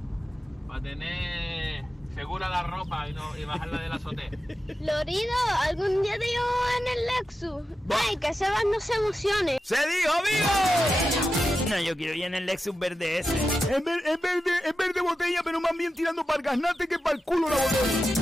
Para tener segura la ropa y, no, y bajarla de la azotea. Florido, algún día te llevo en el Lexus. Ay, que Sebas no se emocione. ¡Se dijo, vivo! No, yo quiero ir en el Lexus verde ese. Es, ver- es verde, es verde botella, pero más bien tirando para el gaznate que para el culo la botella.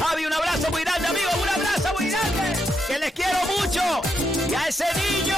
Javi, un abrazo muy grande, amigo. Un abrazo muy grande. Que les quiero mucho. Y a ese niño.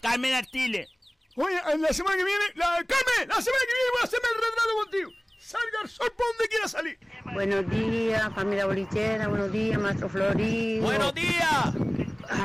Carmen Artile. Oye, en la semana que viene, la Carmen, la semana que viene voy a hacerme el retrato contigo. Salga al sol por donde quiera salir. Buenos días, familia bolichera, buenos días, maestro Florido. Buenos días.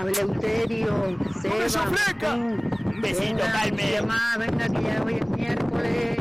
Eleuterio, Seba. Un besito, Carmen. venga, que ya hoy es miércoles.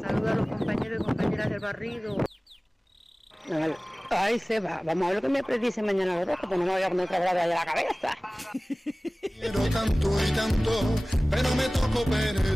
Saluda a los compañeros y compañeras del barrido. Ay, Seba, vamos a ver lo que me predice mañana los rojos, pues no me voy a poner otra brava de la cabeza. Quiero tanto y tanto, pero me tocó perder.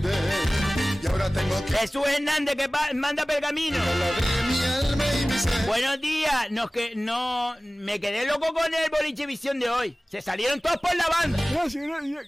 Y ahora tengo que Jesús Hernández que manda pergamino. Buenos días. Nos que no me quedé loco con el boliche visión de hoy. Se salieron todos por la banda. Gracias, gracias.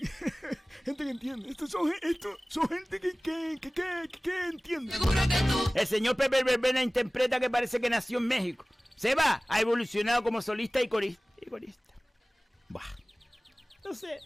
Gente que entiende. Estos son, estos son gente que, que, que, que, que- entiende. El señor Pepe Verbena interpreta que parece que nació en México. Se va, ha evolucionado como solista y corista. Y corista. No sé.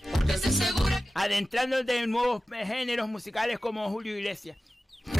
Adentrándote en nuevos géneros musicales como Julio Iglesias.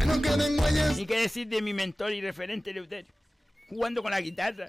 no queden huellas. Ni qué decir de mi mentor y referente Eleuterio. Jugando con la guitarra.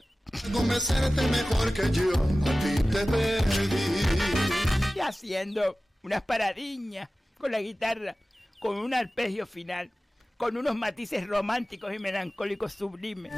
Convencerte mejor que yo, a ti te pedí. Y haciendo unas paradiñas con la guitarra. Con un arpegio final. Con unos matices románticos y melancólicos sublimes.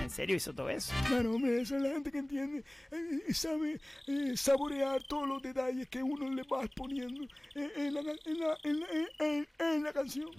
¿En serio hizo todo eso? Claro, hombre, esa es la gente que entiende eh, y sabe eh, saborear todos los detalles que uno le va poniendo eh, en, la, en, la, en, la, en- en la canción.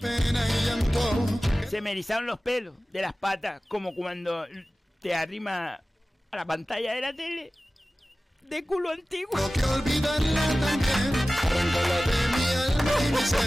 Se me erizaron los pelos de las patas, como cuando te arrima a la pantalla de la tele. De culo antiguo. que olvidarla también. Arráncala de mi alma y mi ser.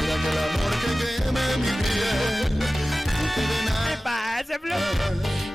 Mira que el amor que queme mi piel. No quede nada. ¿Qué pasa, Flo?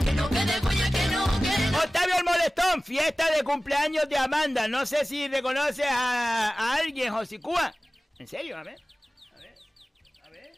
Que no quede huella, que no quede. Octavio el Molestón, fiesta de cumpleaños de Amanda. No sé si reconoces a, a alguien, Josicúa. ¿En serio? A ver. A ver. A ver.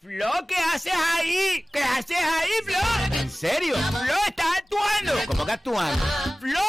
Flo, ¿qué haces ahí? ¿Qué haces ahí, Flo? ¿En serio? Flo, estás actuando. ¿Cómo que actuando? Flo.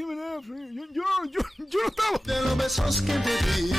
Sí, verdad. Yo, yo, yo, yo no estaba. De los besos que te di.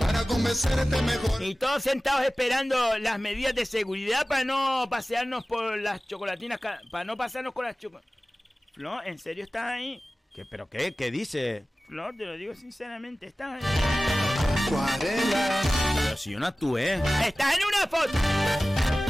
Para convencerte mejor. Y todos sentados esperando las medidas de seguridad para no pasearnos por las chocolatinas, para no pasarnos con las chocolatina. Flor, ¿en serio estás ahí? ¿Qué, ¿Pero qué? ¿Qué dice? Flor, te lo digo sinceramente, estás ahí. Pero si yo no actué. ¡Estás en una foto!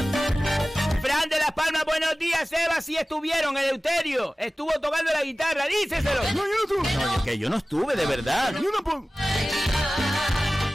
Fran de Las Palmas, buenos días, Eva, sí estuvieron, Eleuterio. Estuvo tocando la guitarra, díceselo. No, yo no es que yo no estuve, de verdad. Yo no puedo.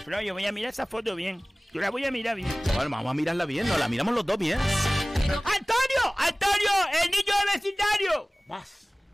Flor, yo voy a mirar esa foto bien. Yo la voy a mirar bien. Bueno, vamos a mirarla bien, no, la miramos los dos bien. ¡Antonio! ¡Antonio! ¡El niño del vecindario!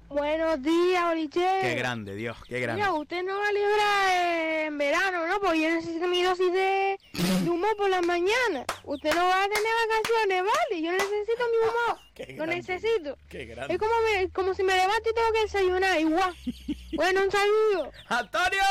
Buenos días, Oliche. Qué grande, Dios, qué grande. Mira, usted no va a librar eh, en verano, ¿no? Porque yo necesito mi dosis de, de humor por las mañanas. Usted no va a tener vacaciones, ¿vale? Yo necesito mi humor. Lo grande. necesito. Qué grande. Es como, me- como si me levanto y tengo que desayunar, igual. bueno, un saludo. ¡Antonio!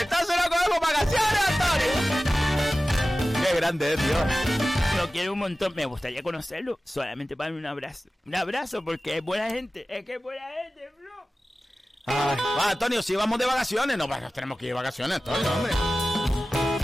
¡Entonces lo cogemos vacaciones, Antonio! ¡Qué grande es, Dios! Lo quiero un montón, me gustaría conocerlo. Solamente para un abrazo. Un abrazo porque es buena gente. Es que es buena gente, bro. Ay, va, Antonio, si vamos de vacaciones, no, pues nos tenemos que ir de vacaciones, Antonio, hombre.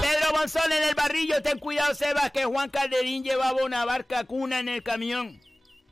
Pedro Monzón en el barrillo, ten cuidado, Sebas, que Juan Calderín llevaba una barca cuna en el camión.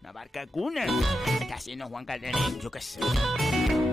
¿Una barca cuna? ¿Qué está haciendo Juan Calderín? Yo qué sé. ¡Mueble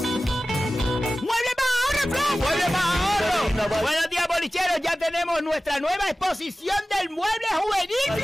más ahorro, más! Buenos días, bolicheros. Ya tenemos nuestra nueva exposición del mueble juvenil.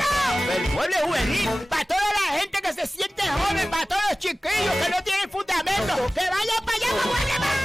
El mueble juvenil. Para toda la gente que se siente joven, para todos los chiquillos que no tienen fundamento, que vayan para allá, para mueble más.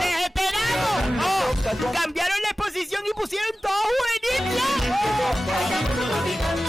¡Les esperamos! Oh, cambiaron la exposición y pusieron todo juvenil.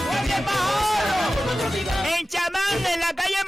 ¡Mueble más ahorro! En Chamán, en la calle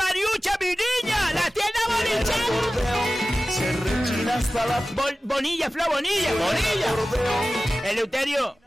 Bol- Bonilla, Flo, Bonilla, Bonilla. Eleuterio,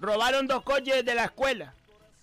robaron dos coches de la escuela.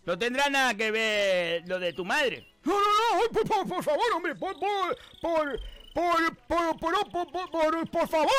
No tendrá nada que ver lo de tu madre. No, no, no, por, por, por favor, hombre, por, por, por, por, por, por, por, por, favor.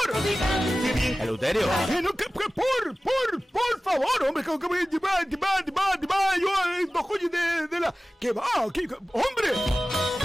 Eleuterio. No, que, que por, por, por favor, hombre, que, que, que, va, que va, que va, que va, yo, dos coches de, de la, que va, que, que- hombre.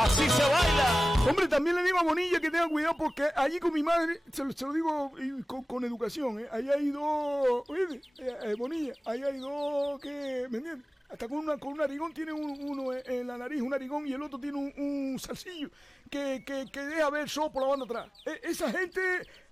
Así se baila. Hombre, también le digo a Bonilla que tenga cuidado porque allí con mi madre, se lo, digo con, con educación, ¿eh? Allá hay dos, oye, eh, eh, Bonilla, allá hay dos que, ¿me entiendes? Hasta con, una, con un narigón tiene un- uno en- en la nariz, un narigón, y el otro tiene un, un zarcillo que, que, que deja ver solo por la banda atrás. Eh, esa gente,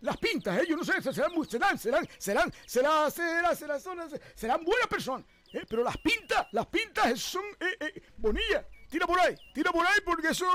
las pintas, ¿eh? Yo no sé, serán, serán, serán, serán, serán, serán, serán, serán, serán buenas personas. ¿eh? Pero las pintas, las pintas son, eh, eh, Bonilla, tira por ahí, tira por ahí porque eso...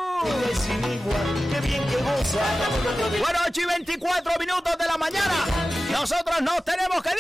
Bueno, 8 y 24 minutos de la mañana. Nosotros nos tenemos que ir.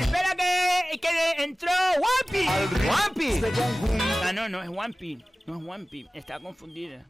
Espera que, que entró Wampi. Wampi. Ah, no, no es Wampi. No es Wampi. Está confundida.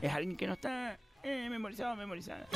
Es alguien que no está eh, memorizado, memorizada.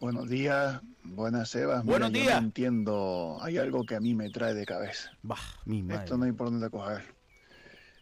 Buenos días, buenas Sebas. Mira, Buenos yo días. no entiendo, hay algo que a mí me trae de cabeza. Bah, mi madre. Esto no hay por dónde coger.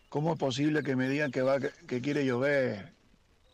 ¿Cómo es posible que me digan que va que quiere llover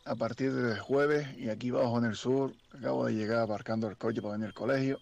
a partir del jueves y aquí abajo en el sur, acabo de llegar aparcando el coche para venir al colegio,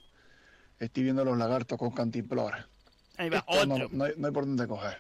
estoy viendo los lagartos con cantimplora. Ahí va, Esto no, otro. no hay, no hay por dónde coger.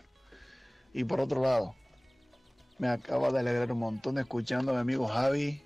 Y por otro lado, me acaba de alegrar un montón escuchando a mi amigo Javi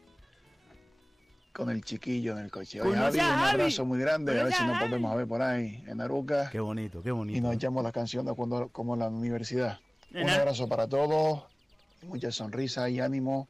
con el chiquillo en el coche. Oye, Javi, un abrazo muy grande, a ver si nos volvemos a ver por ahí en Aruca. Qué bonito, qué bonito. Y nos echamos la canción de cuando, como en la universidad. Un abrazo para todos, mucha sonrisa y ánimo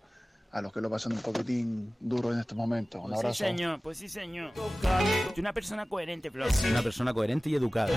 a los que lo pasan un poquitín duro en estos momentos. Un Pues sí, abrazo. señor, pues sí, señor. Soy una persona coherente, Flor. Una persona coherente y educada.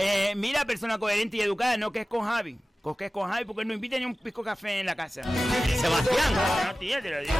Eh, mira, persona coherente y educada, no que es con Javi. Que es con Javi porque no invita ni un pisco café en la casa. Sebastián. No, tía, te lo digo.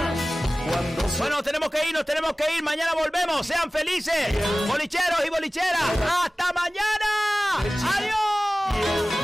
Bueno, nos tenemos que ir, nos tenemos que ir. Mañana volvemos. Sean felices. Bolicheros y bolicheras. ¡Hasta mañana! ¡Adiós!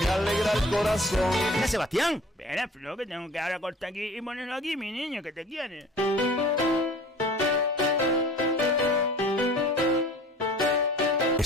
me alegra el corazón. Sebastián. Espera, Flor, que tengo que ahora cortar aquí y ponerlo aquí, mi niño, que te quiere.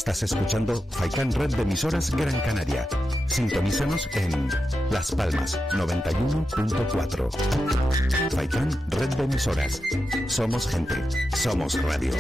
Estás escuchando Faikan Red de emisoras Gran Canaria. Sintonízanos en Las Palmas 91.4. Faikan Red de emisoras. Somos gente. Somos radio.